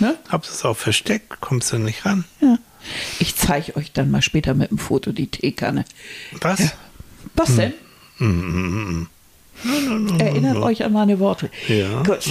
Ne? Hab's es auch versteckt, kommst du nicht ran. Ja. Ich zeige euch dann mal später mit dem Foto die Teekanne. Was? Ja. Was denn? Hm. Erinnert euch an meine Worte. Ja. Gut.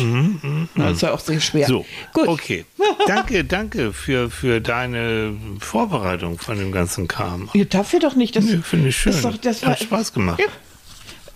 Das ist ja auch sehr schwer. So, Gut. okay. Danke, danke für, für deine Vorbereitung von dem ganzen Kram. Ja, dafür doch nicht. Das Nee, finde ich schön. Doch, das war, Hat Spaß gemacht. Ja.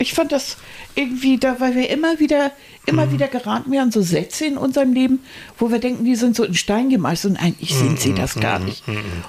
Ich fand das irgendwie, da, weil wir immer wieder, immer Mhm. wieder geraten werden, so Sätze in unserem Leben, wo wir denken, die sind so in Stein gemeißelt und eigentlich sind Mhm, sie das gar nicht.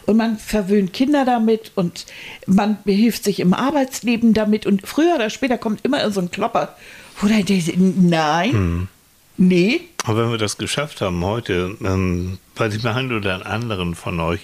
Und man verwöhnt Kinder damit und man behilft sich im Arbeitsleben damit und früher oder später kommt immer so ein Klopper, wo dann der, nein, Mhm. nee, Aber wenn wir das geschafft haben heute, ähm, bei dem einen oder anderen von euch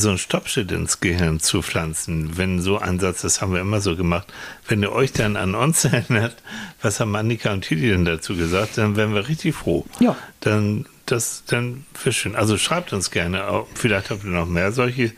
so ein Stoppschild ins Gehirn zu pflanzen, wenn so ein Satz, das haben wir immer so gemacht, wenn ihr euch dann an uns erinnert, was haben Annika und Titi denn dazu gesagt, dann wären wir richtig froh. Ja. Dann, das, dann wäre schön. Also schreibt uns gerne, auch, vielleicht habt ihr noch mehr solche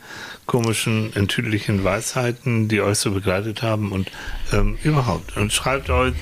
komischen, enttüdlichen Weisheiten, die euch so begleitet haben und ähm, überhaupt. Und schreibt euch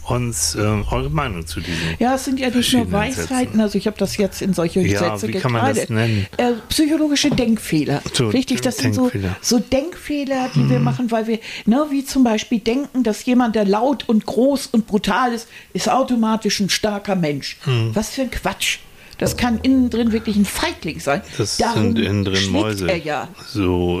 uns ähm, eure Meinung zu diesen. Ja, es sind ja nicht nur Weisheiten, Sätzen. also ich habe das jetzt in solche Ja, Sätze wie kann man das gekleidet. nennen? Äh, psychologische Denkfehler. So, Richtig, das sind so, Denkfehler. Hm. so Denkfehler, die wir machen, weil wir, ne, wie zum Beispiel denken, dass jemand, der laut und groß und brutal ist, ist automatisch ein starker Mensch. Hm. Was für ein Quatsch. Das kann innen drin wirklich ein Feigling sein. Das Darum sind innen drin Mäuse. Er ja So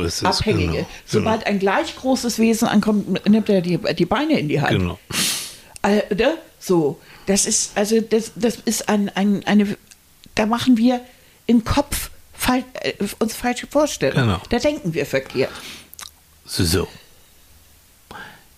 ist es. Abhängige. Genau. Sobald ein gleich großes Wesen ankommt, nimmt er die, die Beine in die Hand. Genau. Äh, ne? So, das ist, also das, das ist ein, ein, eine, da machen wir im Kopf fal äh, uns falsche Vorstellungen. Genau. Da denken wir verkehrt. So.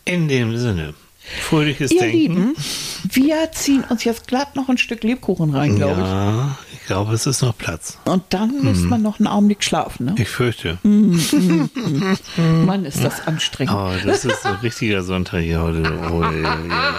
In dem Sinne, fröhliches Ihr Denken. Lieben, wir ziehen uns jetzt glatt noch ein Stück Lebkuchen rein, glaube Ja, ich glaube, es ist noch Platz. ich. Und dann Mhm. müsste man noch einen Augenblick schlafen. Ne? Ich fürchte. Mann, ist das anstrengend. Oh, das ist ein richtiger Sonntag hier heute. Oh, ja, ja.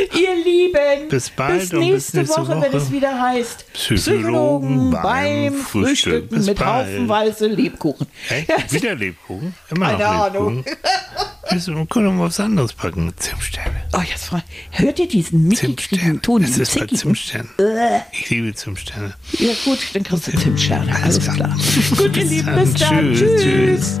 Ihr Lieben, Bis bald bis und bis nächste, nächste Woche, wenn Woche. es wieder heißt Psychologen beim beim Frühstück. Frühstücken Bis mit bald. haufenweise Lebkuchen. Echt? Wieder Lebkuchen? Immer Keine noch Ahnung. Lebkuchen? Weißt du, wir können mal was anderes packen. Zimtsterne. Oh, jetzt freu- hört ihr diesen mickrigen. Ton? Diesen ist bei zickigen? Zimtsterne. Äh. Ich liebe Zimtsterne. Ja gut, dann kriegst du Zimtsterne. Alles, Alles klar. klar. Gut, ihr Bis Lieben, dann. bis dann. Tschüss, Tschüss. tschüss.